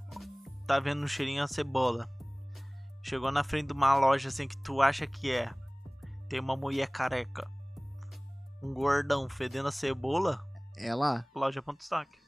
Tá vendo um cheirinho a cebola. Chegou na frente de uma loja assim que tu acha que é. Tem uma mulher careca. Um gordão fedendo a cebola. É lá. Loja ponto destaque.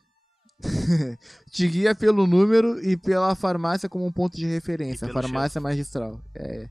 Te guia pelo número e pela farmácia como um ponto de referência. Farmácia magistral. É.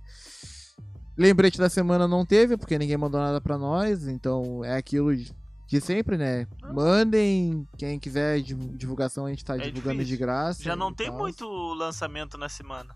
Lembrete da semana não teve, porque ninguém mandou nada pra nós. Então é aquilo de sempre, né? Mandem. Quem quiser divu- divulgação, a gente tá É divulgando difícil. de graça. Já não tem tal. muito lançamento na semana.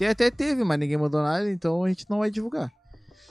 Tem, até teve, mas ninguém mandou nada, então a gente não vai divulgar.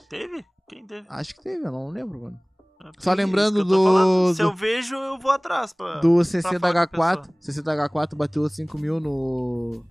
Teve? Quem teve? Acho que teve, eu não lembro, mano. É Só lembrando do- falando. Se do- eu vejo, eu vou atrás. Pra... Do CC da falar com a H4. CC da H4 bateu 5 mil no.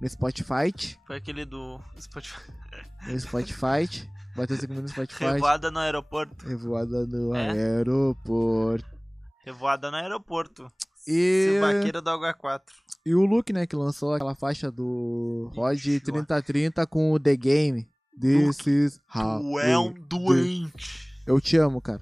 No Spotify. Foi aquele do Spotify. No Spotify. Bateu 5 mil no Spotify. Revoada no aeroporto. Revoada no É? aeroporto. Revoada no aeroporto. E- do H4. E o Luke, né, que lançou aquela faixa do Rod Ixi, 3030 com o The Game. This is how. Tu é um doente. Eu te amo, cara.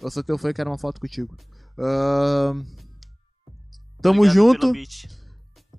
Eu sou teu fã e quero uma foto contigo. Ahn, Tamo Obrigado junto.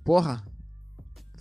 Porra.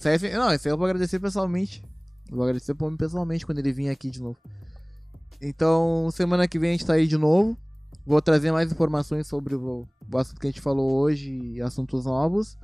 Aí- não, isso aí eu vou agradecer pessoalmente. Eu Vou agradecer pro homem pessoalmente quando ele vir aqui de novo. Então, semana que vem a gente tá aí de novo. Vou trazer mais informações sobre o, o assunto que a gente falou hoje e assuntos novos.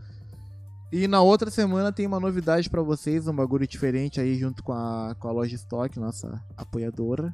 E na outra semana tem uma novidade pra vocês, um bagulho diferente aí junto com a, com a Loja Stock, nossa apoiadora.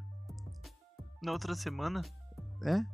Na outra semana? É?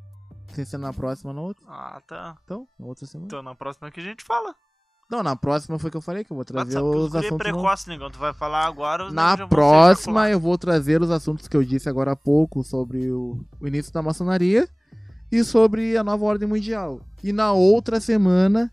Sem ser na próxima, na outra. Ah, tá. Então, na outra semana. Então na próxima que a gente fala. Não, na próxima foi que eu falei que eu vou trazer os é assuntos precoce, negão. Tu vai falar agora. Na próxima eu vou trazer os assuntos que eu disse agora há pouco sobre o, o início da maçonaria e sobre a nova ordem mundial. E na outra semana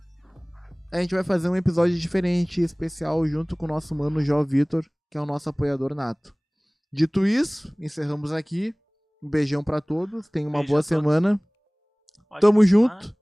a gente vai fazer um episódio diferente, especial, junto com o nosso mano Jó Vitor, que é o nosso apoiador nato. Dito isso, encerramos aqui. Um beijão pra todos. Tenham uma Beijo boa semana. Ótima Tamo junto.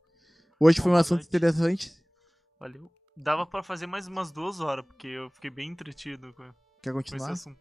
Hoje foi um Boa assunto noite. interessante. Valeu. Dava pra fazer mais umas duas horas, porque eu fiquei bem entretido com, Quer com esse continuar? assunto.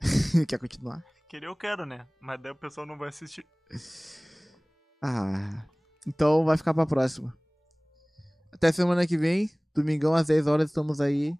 Quer continuar? Querer eu quero, né? Mas daí o pessoal não vai assistir. Ah, então vai ficar pra próxima. Até semana que vem, domingão às 10 horas estamos aí.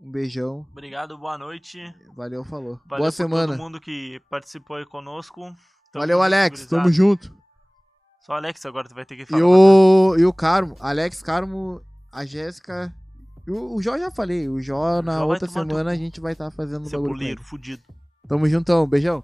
Um beijão, Obrigado, boa noite. valeu, falou. Valeu Boa semana. todo mundo que participou aí conosco. Tamo Valeu, Alex, tamo junto. Só Alex agora tu vai ter que E falar. o, e o Carmo, Alex, Carmo, a Jéssica. e O, o Jó já falei, o Jó na Jó outra semana a gente vai estar fazendo o Seu bagulho. fudido. Tamo juntão, beijão.